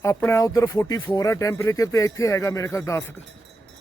ਆਪਣਾ ਉਧਰ 44 ਆ ਟੈਂਪਰੇਚਰ ਤੇ ਇੱਥੇ ਹੈਗਾ ਮੇਰੇ ਖਿਆਲ 10 ਕੁ।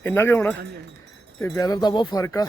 ਇੰਨਾ ਕਿ ਹੋਣਾ। ਤੇ ਵੈਦਰ ਦਾ ਬਹੁਤ ਫ਼ਰਕ ਆ।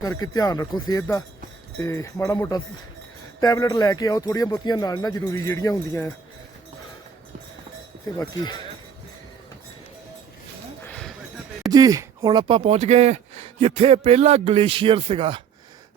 ਕਰਕੇ ਧਿਆਨ ਰੱਖੋ ਸਿਹਤ ਦਾ। ਤੇ ਮਾੜਾ ਮੋਟਾ ਟੈਬਲੇਟ ਲੈ ਕੇ ਆਓ ਥੋੜੀਆਂ ਬਹੁਤੀਆਂ ਨਾਲ ਨਾ ਜ਼ਰੂਰੀ ਜਿਹੜੀਆਂ ਹੁੰਦੀਆਂ ਆ। ਤੇ ਬਾਕੀ ਜੀ, ਹੁਣ ਆਪਾਂ ਪਹੁੰਚ ਗਏ ਹਾਂ ਜਿੱਥੇ ਪਹਿਲਾ ਗਲੇਸ਼ੀਅਰ ਸੀਗਾ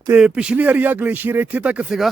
ਤੇ ਪਿਛਲੀ ਵਾਰੀ ਆ ਗਲੇਸ਼ੀਅਰ ਇੱਥੇ ਤੱਕ ਸੀਗਾ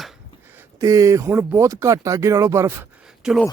ਤੇ ਹੁਣ ਬਹੁਤ ਘੱਟ ਅੱਗੇ ਨਾਲੋਂ ਬਰਫ਼। ਚਲੋ,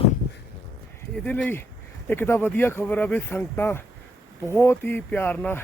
ਇਹਦੇ ਲਈ ਇੱਕ ਤਾਂ ਵਧੀਆ ਖਬਰ ਆ ਵੀ ਸੰਗਤਾਂ ਬਹੁਤ ਹੀ ਪਿਆਰ ਨਾਲ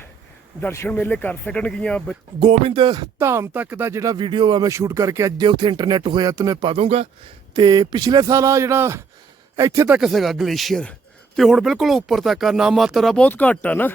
ਦਰਸ਼ਨ ਮੇਲੇ ਕਰ ਸਕਣਗੀਆਂ। ਗੋਬਿੰਦ ਧਾਮ ਤੱਕ ਦਾ ਜਿਹੜਾ ਵੀਡੀਓ ਆ ਮੈਂ ਸ਼ੂਟ ਕਰਕੇ ਅੱਜ ਜੇ ਉੱਥੇ ਇੰਟਰਨੈਟ ਹੋਇਆ ਤਾਂ ਮੈਂ ਪਾ ਦੂੰਗਾ ਤੇ ਪਿਛਲੇ ਸਾਲ ਆ ਜਿਹੜਾ ਇੱਥੇ ਤੱਕ ਸੀਗਾ ਗਲੇਸ਼ੀਅਰ, ਤੇ ਹੁਣ ਬਿਲਕੁਲ ਉੱਪਰ ਤੱਕ ਆ, ਨਾ ਮਾਤਰਾ ਬਹੁਤ ਘੱਟ ਆ ਨਾ।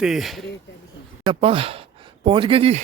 ਤੇ ਆਪਾਂ ਪਹੁੰਚ ਗਏ ਜੀ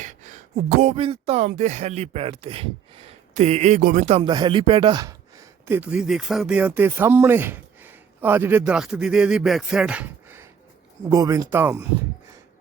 ਗੋਬਿੰਦ ਧਾਮ ਦੇ ਹੈਲੀਪੈਡ ਤੇ। ਤੇ ਇਹ ਗੋਬਿੰਦ ਧਾਮ ਦਾ ਹੈਲੀਪੈਡ ਆ ਤੇ ਤੁਸੀਂ ਦੇਖ ਸਕਦੇ ਆ ਤੇ ਸਾਹਮਣੇ ਆ ਜਿਹੜੇ ਦਰਖਤ ਦੀ ਤੇ ਇਹਦੀ ਬੈਕ ਸਾਈਡ ਗੋਬਿੰਦ ਧਾਮ।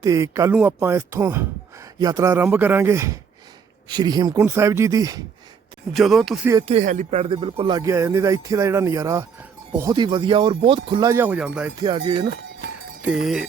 ਤੇ ਕੱਲ ਨੂੰ ਆਪਾਂ ਇੱਥੋਂ ਯਾਤਰਾ ਆਰੰਭ ਕਰਾਂਗੇ ਸ਼੍ਰੀ ਹੇਮਕੁੰਟ ਸਾਹਿਬ ਜੀ ਦੀ। ਜਦੋਂ ਤੁਸੀਂ ਇੱਥੇ ਹੈਲੀਪੈਡ ਦੇ ਬਿਲਕੁਲ ਲਾਗੇ ਆ ਜਾਂਦੇ ਤਾਂ ਇੱਥੇ ਦਾ ਜਿਹੜਾ ਨਜ਼ਾਰਾ ਬਹੁਤ ਹੀ ਵਧੀਆ ਔਰ ਬਹੁਤ ਖੁੱਲਾ ਜਿਹਾ ਹੋ ਜਾਂਦਾ ਇੱਥੇ ਆ ਕੇ ਨਾ? ਤੇ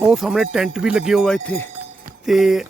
ਉਹ ਸਾਹਮਣੇ ਟੈਂਟ ਵੀ ਲੱਗੇ ਹੋਆ ਇੱਥੇ। ਤੇ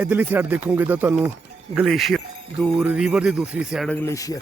ਇਧਰਲੀ ਸਾਈਡ ਦੇਖੋਗੇ ਤਾਂ ਤੁਹਾਨੂੰ ਗਲੇਸ਼ੀਅਰ, ਦੂਰ ਰਿਵਰ ਦੀ ਦੂਸਰੀ ਸਾਈਡ ਗਲੇਸ਼ੀਅਰ।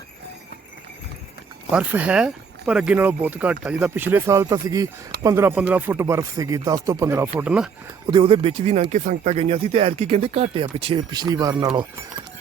ਬਰਫ਼ ਹੈ, ਪਰ ਅੱਗੇ ਨਾਲੋਂ ਬਹੁਤ ਘੱਟ ਆ। ਜਿਹਦਾ ਪਿਛਲੇ ਸਾਲ ਤਾਂ ਸੀਗੀ 15 15 ਫੁੱਟ ਬਰਫ਼ ਸੀਗੀ 10 ਤੋਂ 15 ਫੁੱਟ ਨਾ। ਉਹਦੇ ਉਹਦੇ ਵਿੱਚ ਦੀ ਲੰਘ ਕੇ ਸੰਗਤਾਂ ਗਈਆਂ ਸੀ ਤੇ ਐਰਕੀ ਕਹਿੰਦੇ ਘੱਟ ਆ ਪਿਛੇ, ਪਿਛਲੀ ਵਾਰ ਨਾਲੋਂ।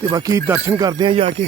ਤੇ ਬਾਕੀ ਦਰਸ਼ਨ ਕਰਦੇ ਆ ਜਾ ਕੇ।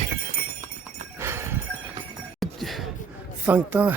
ਸੰਗਤਾਂ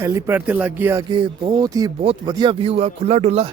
ਹੈਲੀਪੈਡ ਤੇ ਲੱਗੇ ਆ ਕੇ ਬਹੁਤ ਹੀ ਬਹੁਤ ਵਧੀਆ ਵਿਊ ਆ ਖੁੱਲਾ ਡੁੱਲਾ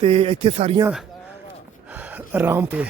ਤੇ ਇੱਥੇ ਸਾਰੀਆਂ ਆਰਾਮ ਤੇ।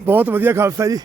ਬਹੁਤ ਵਧੀਆ ਖਾਲਸਾ ਜੀ।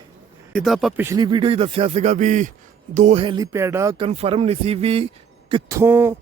ਜਿੱਦਾਂ ਆਪਾਂ ਪਿਛਲੀ ਵੀਡੀਓ 'ਚ ਦੱਸਿਆ ਸੀਗਾ ਵੀ ਦੋ ਹੈਲੀਪੈਡ ਆ ਕਨਫਰਮ ਨਹੀਂ ਸੀ ਵੀ ਕਿੱਥੋਂ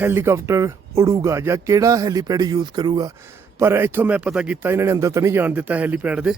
ਹੈਲੀਕਾਪਟਰ ਉਡੂਗਾ ਜਾਂ ਕਿਹੜਾ ਹੈਲੀਪੈਡ ਯੂਜ਼ ਕਰੂਗਾ। ਪਰ ਇੱਥੋਂ ਮੈਂ ਪਤਾ ਕੀਤਾ, ਇਹਨਾਂ ਨੇ ਅੰਦਰ ਤਾਂ ਨਹੀਂ ਜਾਣ ਦਿੱਤਾ ਹੈਲੀਪੈਡ ਦੇ।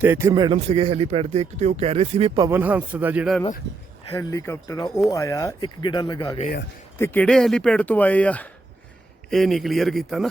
ਤੇ ਇੱਥੇ ਮੈਡਮ ਸੀਗੇ ਹੈਲੀਪੈਡ ਤੇ ਇੱਕ ਤੇ ਉਹ ਕਹਿ ਰਹੇ ਸੀ ਵੀ ਪਵਨ ਹੰਸ ਦਾ ਜਿਹੜਾ ਹੈ ਨਾ ਹੈਲੀਕਾਪਟਰ ਆ, ਉਹ ਆਇਆ, ਇੱਕ ਗੇੜਾ ਲਗਾ ਗਏ ਆ। ਤੇ ਕਿਹੜੇ ਹੈਲੀਪੈਡ ਤੋਂ ਆਏ ਆ? ਇਹ ਨਹੀਂ ਕਲੀਅਰ ਕੀਤਾ ਨਾ।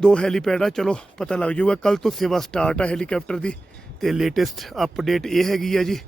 ਦੋ ਹੈਲੀਪੈਡ ਆ, ਚਲੋ ਪਤਾ ਲੱਗ ਜਾਊਗਾ। ਕੱਲ ਤੋਂ ਸੇਵਾ ਸਟਾਰਟ ਆ ਹੈਲੀਕਾਪਟਰ ਦੀ ਤੇ ਲੇਟੈਸਟ ਅਪਡੇਟ ਇਹ ਹੈਗੀ ਆ ਜੀ।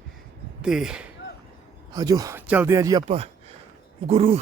ਤੇ ਆਜੋ, ਚੱਲਦੇ ਆ ਜੀ ਆਪਾਂ। ਗੁਰੂ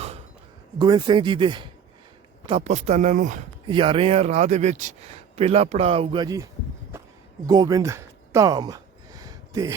ਗੋਬਿੰਦ ਸਿੰਘ ਜੀ ਦੇ ਤਪਸਤਾਨਾਂ ਨੂੰ ਜਾ ਰਹੇ ਆ। ਰਾਹ ਦੇ ਵਿੱਚ ਪਹਿਲਾ ਪੜਾਅ ਆਊਗਾ ਜੀ। ਗੋਬਿੰਦ ਧਾਮ ਤੇ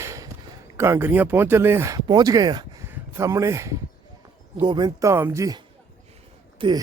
ਕਾਂਗਰੀਆਂ ਪਹੁੰਚ ਚੱਲੇ ਆ, ਪਹੁੰਚ ਗਏ ਆ। ਸਾਹਮਣੇ ਗੋਬਿੰਦ ਧਾਮ ਜੀ ਤੇ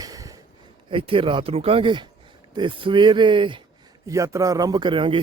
ਇੱਥੇ ਰਾਤ ਰੁਕਾਂਗੇ ਤੇ ਸਵੇਰੇ ਯਾਤਰਾ ਆਰੰਭ ਕਰਾਂਗੇ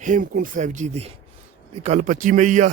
ਹੇਮਕੁੰਟ ਸਾਹਿਬ ਜੀ ਦੀ। ਤੇ ਕੱਲ 25 ਮਈ ਆ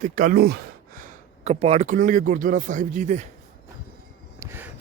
ਤੇ ਕੱਲ ਨੂੰ ਕਪਾੜ ਖੁੱਲਣਗੇ ਗੁਰਦੁਆਰਾ ਸਾਹਿਬ ਜੀ ਦੇ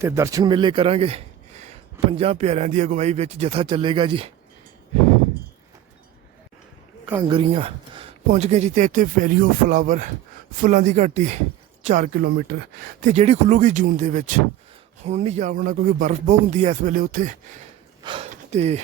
ਤੇ ਦਰਸ਼ਨ ਮੇਲੇ ਕਰਾਂਗੇ। ਪੰਜਾਂ ਪਿਆਰਿਆਂ ਦੀ ਅਗਵਾਈ ਵਿੱਚ ਜਥਾ ਚੱਲੇਗਾ ਜੀ। ਕਾਂਗਰੀਆਂ। ਪਹੁੰਚ ਗਏ ਜੀ ਤੇ ਇੱਥੇ ਵੈਲੀਓ ਫਲਾਵਰ ਫੁੱਲਾਂ ਦੀ ਘਾਟੀ 4 ਕਿਲੋਮੀਟਰ ਤੇ ਜਿਹੜੀ ਖੁੱਲੂਗੀ ਜੂਨ ਦੇ ਵਿੱਚ। ਹੁਣ ਨਹੀਂ ਜਾ ਹੋਣਾ ਕਿਉਂਕਿ ਬਰਫ਼ ਬਹੁਤ ਹੁੰਦੀ ਹੈ ਇਸ ਵੇਲੇ ਉੱਥੇ। ਤੇ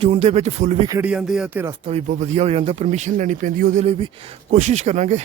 ਜੂਨ ਦੇ ਵਿੱਚ ਫੁੱਲ ਵੀ ਖਿੜ ਜਾਂਦੇ ਆ ਤੇ ਰਸਤਾ ਵੀ ਬਹੁਤ ਵਧੀਆ ਹੋ ਜਾਂਦਾ ਪਰਮਿਸ਼ਨ ਲੈਣੀ ਪੈਂਦੀ ਉਹਦੇ ਲਈ ਵੀ। ਕੋਸ਼ਿਸ਼ ਕਰਾਂਗੇ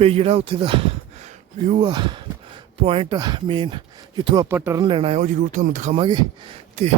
ਵੀ ਜਿਹੜਾ ਉੱਥੇ ਦਾ ਵਿਊ ਆ ਪੁਆਇੰਟ ਮੇਨ ਜਿੱਥੋਂ ਆਪਾਂ ਟਰਨ ਲੈਣਾ ਹੈ ਉਹ ਜ਼ਰੂਰ ਤੁਹਾਨੂੰ ਦਿਖਾਵਾਂਗੇ ਤੇ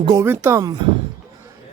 ਗੋਬਿੰਦ ਧਾਮ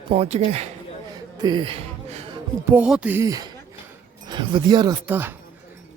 ਪਹੁੰਚ ਗਏ ਤੇ ਬਹੁਤ ਹੀ ਵਧੀਆ ਰਸਤਾ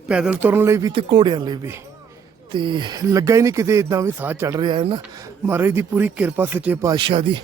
ਪੈਦਲ ਤੁਰਨ ਲਈ ਵੀ ਤੇ ਘੋੜਿਆਂ ਲਈ ਵੀ। ਤੇ ਲੱਗਾ ਹੀ ਨਹੀਂ ਕਿਤੇ ਇਦਾਂ ਵੀ ਸਾਹ ਚੜ ਰਿਹਾ ਹੈ ਨਾ। ਮਹਾਰਾਜ ਦੀ ਪੂਰੀ ਕਿਰਪਾ ਸੱਚੇ ਪਾਤਸ਼ਾਹ ਦੀ।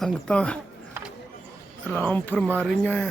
ਸੰਗਤਾਂ ਰਾਮ ਫਰਮਾ ਰਹੀਆਂ ਆ।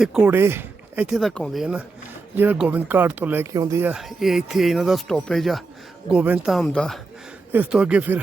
ਤੇ ਘੋੜੇ ਇੱਥੇ ਤੱਕ ਆਉਂਦੇ ਆ ਨਾ, ਜਿਹੜਾ ਗੋਬਿੰਦ ਘਾਟ ਤੋਂ ਲੈ ਕੇ ਆਉਂਦੇ ਆ, ਇਹ ਇੱਥੇ ਇਹਨਾਂ ਦਾ ਸਟਾਪੇਜ ਆ, ਗੋਬਿੰਦ ਧਾਮ ਦਾ। ਇਸ ਤੋਂ ਅੱਗੇ ਫਿਰ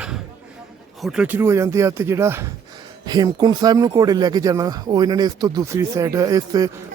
ਹੋਟਲ ਸ਼ੁਰੂ ਹੋ ਜਾਂਦੇ ਆ ਤੇ ਜਿਹੜਾ ਹੇਮਕੁੰਟ ਸਾਹਿਬ ਨੂੰ ਘੋੜੇ ਲੈ ਕੇ ਜਾਣਾ, ਉਹ ਇਹਨਾਂ ਨੇ ਇਸ ਤੋਂ ਦੂਸਰੀ ਸਾਈਡ ਇਸ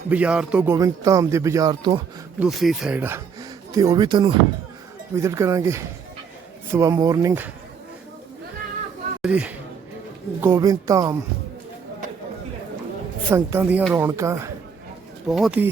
ਬਾਜ਼ਾਰ ਤੋਂ, ਗੋਬਿੰਦ ਧਾਮ ਦੇ ਬਾਜ਼ਾਰ ਤੋਂ ਦੂਸਰੀ ਸਾਈਡ ਆ। ਤੇ ਉਹ ਵੀ ਤੁਹਾਨੂੰ ਵਿਜ਼ਿਟ ਕਰਾਂਗੇ ਸਵੇਰ ਮਾਰਨਿੰਗ ਜੀ, ਗੋਬਿੰਦ ਧਾਮ ਸੰਗਤਾਂ ਦੀਆਂ ਰੌਣਕਾਂ ਬਹੁਤ ਹੀ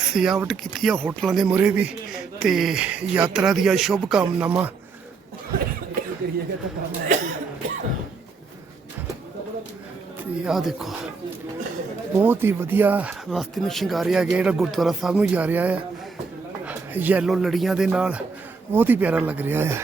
ਸਜਾਵਟ ਕੀਤੀ ਆ ਹੋਟਲਾਂ ਦੇ ਮੁਰੇ ਵੀ ਤੇ ਯਾਤਰਾ ਦੀਆਂ ਸ਼ੁਭ ਕਾਮਨਾਵਾਂ ਤੇ ਆਹ ਦੇਖੋ, ਬਹੁਤ ਹੀ ਵਧੀਆ ਰਸਤੇ ਨੂੰ ਸ਼ਿੰਗਾਰਿਆ ਗਿਆ, ਜਿਹੜਾ ਗੁਰਦੁਆਰਾ ਸਾਹਿਬ ਨੂੰ ਜਾ ਰਿਹਾ ਹੈ ਯੈਲੋ ਲੜੀਆਂ ਦੇ ਨਾਲ ਬਹੁਤ ਹੀ ਪਿਆਰਾ ਲੱਗ ਰਿਹਾ ਹੈ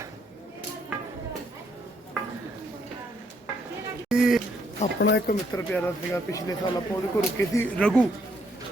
ਇਹ ਆਪਣਾ ਇੱਕ ਮਿੱਤਰ ਪਿਆਰਾ ਸੀਗਾ, ਪਿਛਲੇ ਸਾਲ ਆਪਾਂ ਉਹਦੇ ਕੋਲ ਰੁਕੇ ਸੀ, ਰਘੂ।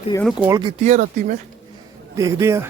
ਤੇ ਉਹਨੂੰ ਕਾਲ ਕੀਤੀ ਹੈ ਰਾਤੀ ਮੈਂ। ਦੇਖਦੇ ਆ,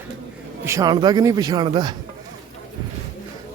ਪਛਾਣਦਾ ਕਿ ਨਹੀਂ ਪਛਾਣਦਾ।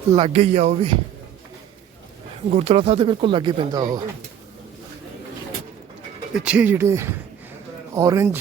ਲੱਗ ਹੀ ਆ ਉਹ ਵੀ। ਗੁਰਦੁਆਰਾ ਸਾਹਿਬ ਦੇ ਬਿਲਕੁਲ ਲੱਗੇ ਪੈਂਦਾ ਉਹ। ਪਿੱਛੇ ਜਿਹੜੇ ਔਰੰਜ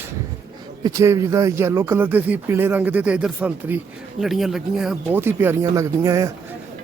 ਪਿੱਛੇ ਜਿਹਦਾ ਯੈਲੋ ਕਲਰ ਦੇ ਸੀ, ਪੀਲੇ ਰੰਗ ਦੇ ਤੇ ਇਧਰ ਸੰਤਰੀ ਲੜੀਆਂ ਲੱਗੀਆਂ ਆ, ਬਹੁਤ ਹੀ ਪਿਆਰੀਆਂ ਲੱਗਦੀਆਂ ਆ।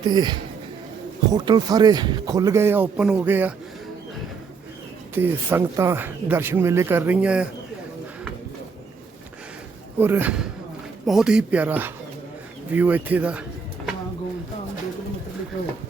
ਤੇ ਹੋਟਲ ਸਾਰੇ ਖੁੱਲ ਗਏ ਆ ਓਪਨ ਹੋ ਗਏ ਆ। ਤੇ ਸੰਗਤਾਂ ਦਰਸ਼ਨ ਮੇਲੇ ਕਰ ਰਹੀਆਂ ਆ। ਔਰ ਬਹੁਤ ਹੀ ਪਿਆਰਾ ਵਿਊ ਇੱਥੇ ਦਾ।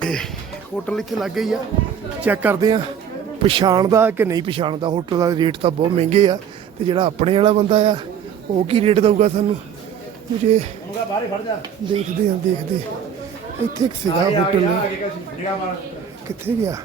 ਤੇ ਹੋਟਲ ਇੱਥੇ ਲੱਗੇ ਹੀ ਆ। ਚੈੱਕ ਕਰਦੇ ਆ ਪਛਾਣਦਾ ਕਿ ਨਹੀਂ ਪਛਾਣਦਾ ਹੋਟਲ ਦਾ ਰੇਟ ਤਾਂ ਬਹੁਤ ਮਹਿੰਗੇ ਆ ਤੇ ਜਿਹੜਾ ਆਪਣੇ ਵਾਲਾ ਬੰਦਾ ਆ, ਉਹ ਕੀ ਰੇਟ ਦਊਗਾ ਸਾਨੂੰ? ਮੁਝੇ ਦੇਖਦੇ ਆ, ਦੇਖਦੇ ਇੱਥੇ ਇੱਕ ਸੀਗਾ ਹੋਟਲ ਕਿੱਥੇ ਗਿਆ?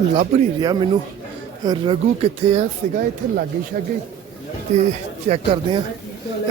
ਲੱਭ ਨਹੀਂ ਰਿਹਾ ਮੈਨੂੰ। ਰਘੂ ਕਿੱਥੇ ਆ? ਸੀਗਾ ਇੱਥੇ ਲਾਗੇ ਛਾਗੇ। ਤੇ ਚੈੱਕ ਕਰਦੇ ਆ।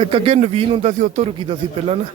ਇੱਕ ਅੱਗੇ ਨਵੀਨ ਹੁੰਦਾ ਸੀ ਉਹ ਤੋਂ ਰੁਕੀਦਾ ਸੀ ਪਹਿਲਾਂ ਨਾ।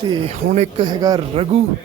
ਤੇ ਹੁਣ ਇੱਕ ਹੈਗਾ ਰਘੂ।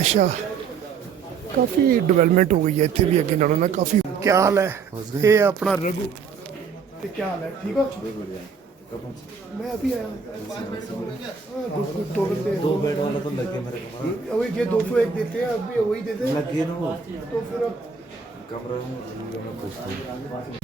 ਅੱਛਾ। ਕਾਫੀ ਡਿਵੈਲਪਮੈਂਟ ਹੋ ਗਈ ਹੈ ਇੱਥੇ ਵੀ ਅੱਗੇ ਨਾਲੋਂ ਨਾ। ਕਾਫੀ ਕੀ ਹਾਲ ਹੈ? ਇਹ ਆਪਣਾ ਰਘੂ। ਤੇ ਕੀ ਹਾਲ ਹੈ? ਠੀਕ ਹੋ? मैं अभी आया हूँ। हाँ, दो दो दो बंदे दो बेड वाला तो लगे मेरे को वही ये दो सौ एक देते हैं अभी वही देते हैं लगे ना तो फिर अब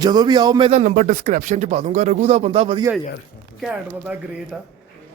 ਜਦੋਂ ਵੀ ਆਓ ਮੈਂ ਇਹਦਾ ਨੰਬਰ ਡਿਸਕ੍ਰਿਪਸ਼ਨ ਚ ਪਾ ਦੂੰਗਾ ਰਘੂ ਦਾ ਬੰਦਾ ਵਧੀਆ ਯਾਰ ਘੈਂਟ ਬੰਦਾ ਗ੍ਰੇਟ ਆ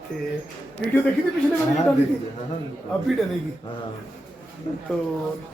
ਤੇ ਵੀਡੀਓ ਦੇਖੀ ਤੀ ਪਿਛਲੇ ਵਾਰੀ ਵੀ ਡਾਲੀ ਸੀ ਅਬ ਵੀ ਡਲੇਗੀ ਤੋ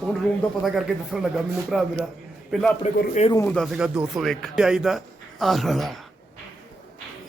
ਹੁਣ ਰੂਮ ਦਾ ਪਤਾ ਕਰਕੇ ਦੱਸਣ ਲੱਗਾ ਮੈਨੂੰ ਭਰਾ ਮੇਰਾ ਪਹਿਲਾਂ ਆਪਣੇ ਕੋਲ ਇਹ ਰੂਮ ਹੁੰਦਾ ਸੀਗਾ 201 ਆਈ ਦਾ ਆਹ ਵਾਲਾ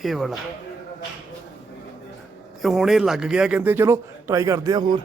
ਇਹ ਵਾਲਾ। ਤੇ ਹੁਣ ਇਹ ਲੱਗ ਗਿਆ, ਕਹਿੰਦੇ ਚਲੋ ਟਰਾਈ ਕਰਦੇ ਆ ਹੋਰ।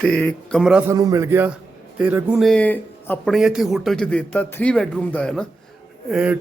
ਤੇ ਕਮਰਾ ਸਾਨੂੰ ਮਿਲ ਗਿਆ। ਤੇ ਰਘੂ ਨੇ ਆਪਣੇ ਇੱਥੇ ਹੋਟਲ 'ਚ ਦੇ ਦਿੱਤਾ 3 ਬੈਡਰੂਮ ਦਾ ਹੈ ਨਾ।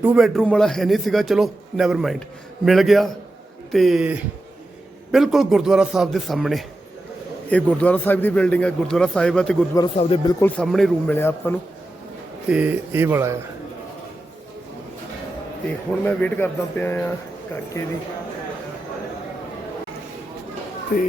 2 ਬੈਡਰੂਮ ਵਾਲਾ ਹੈ ਨਹੀਂ ਸੀਗਾ, ਚਲੋ ਨੈਵਰ ਮਾਈਂਡ ਮਿਲ ਗਿਆ ਤੇ ਬਿਲਕੁਲ ਗੁਰਦੁਆਰਾ ਸਾਹਿਬ ਦੇ ਸਾਹਮਣੇ। ਇਹ ਗੁਰਦੁਆਰਾ ਸਾਹਿਬ ਦੀ ਬਿਲਡਿੰਗ ਹੈ, ਗੁਰਦੁਆਰਾ ਸਾਹਿਬ ਹੈ ਤੇ ਗੁਰਦੁਆਰਾ ਸਾਹਿਬ ਦੇ ਬਿਲਕੁਲ ਸਾਹਮਣੇ ਰੂਮ ਮਿਲਿਆ ਆਪਾਂ ਨੂੰ। ਤੇ ਇਹ ਵਾਲਾ ਆ ਤੇ ਹੁਣ ਮੈਂ ਵੇਟ ਕਰਦਾ ਪਿਆ ਆ ਕਾਕੇ ਦੀ। ਤੇ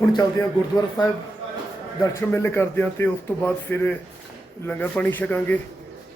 ਹੁਣ ਚੱਲਦੇ ਆ ਗੁਰਦੁਆਰਾ ਸਾਹਿਬ। ਦਰਸ਼ਨ ਮੇਲੇ ਕਰਦੇ ਆ ਤੇ ਉਸ ਤੋਂ ਬਾਅਦ ਫਿਰ ਲੰਗਰ ਪਾਣੀ ਛਕਾਂਗੇ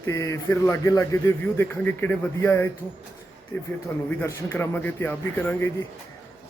ਤੇ ਫਿਰ ਲਾਗੇ ਲਾਗੇ ਦੇ ਵਿਊ ਦੇਖਾਂਗੇ ਕਿਹੜੇ ਵਧੀਆ ਆ ਇੱਥੋਂ। ਤੇ ਫਿਰ ਤੁਹਾਨੂੰ ਵੀ ਦਰਸ਼ਨ ਕਰਾਵਾਂਗੇ ਤੇ ਆਪ ਵੀ ਕਰਾਂਗੇ ਜੀ।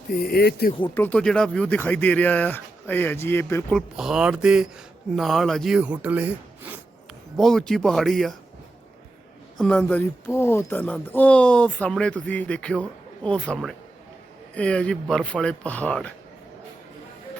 ਤੇ ਇਹ ਇੱਥੇ ਹੋਟਲ ਤੋਂ ਜਿਹੜਾ ਵਿਊ ਦਿਖਾਈ ਦੇ ਰਿਹਾ ਆ, ਇਹ ਹੈ ਜੀ, ਇਹ ਬਿਲਕੁਲ ਪਹਾੜ ਦੇ ਨਾਲ ਆ ਜੀ ਇਹ ਹੋਟਲ ਇਹ। ਬਹੁਤ ਉੱਚੀ ਪਹਾੜੀ ਆ। ਆਨੰਦ ਆ ਜੀ, ਬਹੁਤ ਆਨੰਦ। ਉਹ ਸਾਹਮਣੇ ਤੁਸੀਂ ਦੇਖਿਓ, ਉਹ ਸਾਹਮਣੇ। ਇਹ ਹੈ ਜੀ ਬਰਫ਼ ਵਾਲੇ ਪਹਾੜ।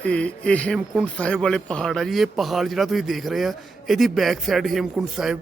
ਤੇ ਇਹ ਹੇਮਕੁੰਡ ਸਾਹਿਬ ਵਾਲੇ ਪਹਾੜ ਆ ਜੀ। ਇਹ ਪਹਾੜ ਜਿਹੜਾ ਤੁਸੀਂ ਦੇਖ ਰਹੇ ਆ, ਇਹਦੀ ਬੈਕ ਸਾਈਡ ਹੇਮਕੁੰਡ ਸਾਹਿਬ।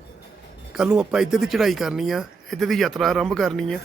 ਕੱਲ ਨੂੰ ਆਪਾਂ ਇੱਧਰ ਦੀ ਚੜ੍ਹਾਈ ਕਰਨੀ ਆ, ਇੱਧਰ ਦੀ ਯਾਤਰਾ ਆਰੰਭ ਕਰਨੀ ਆ।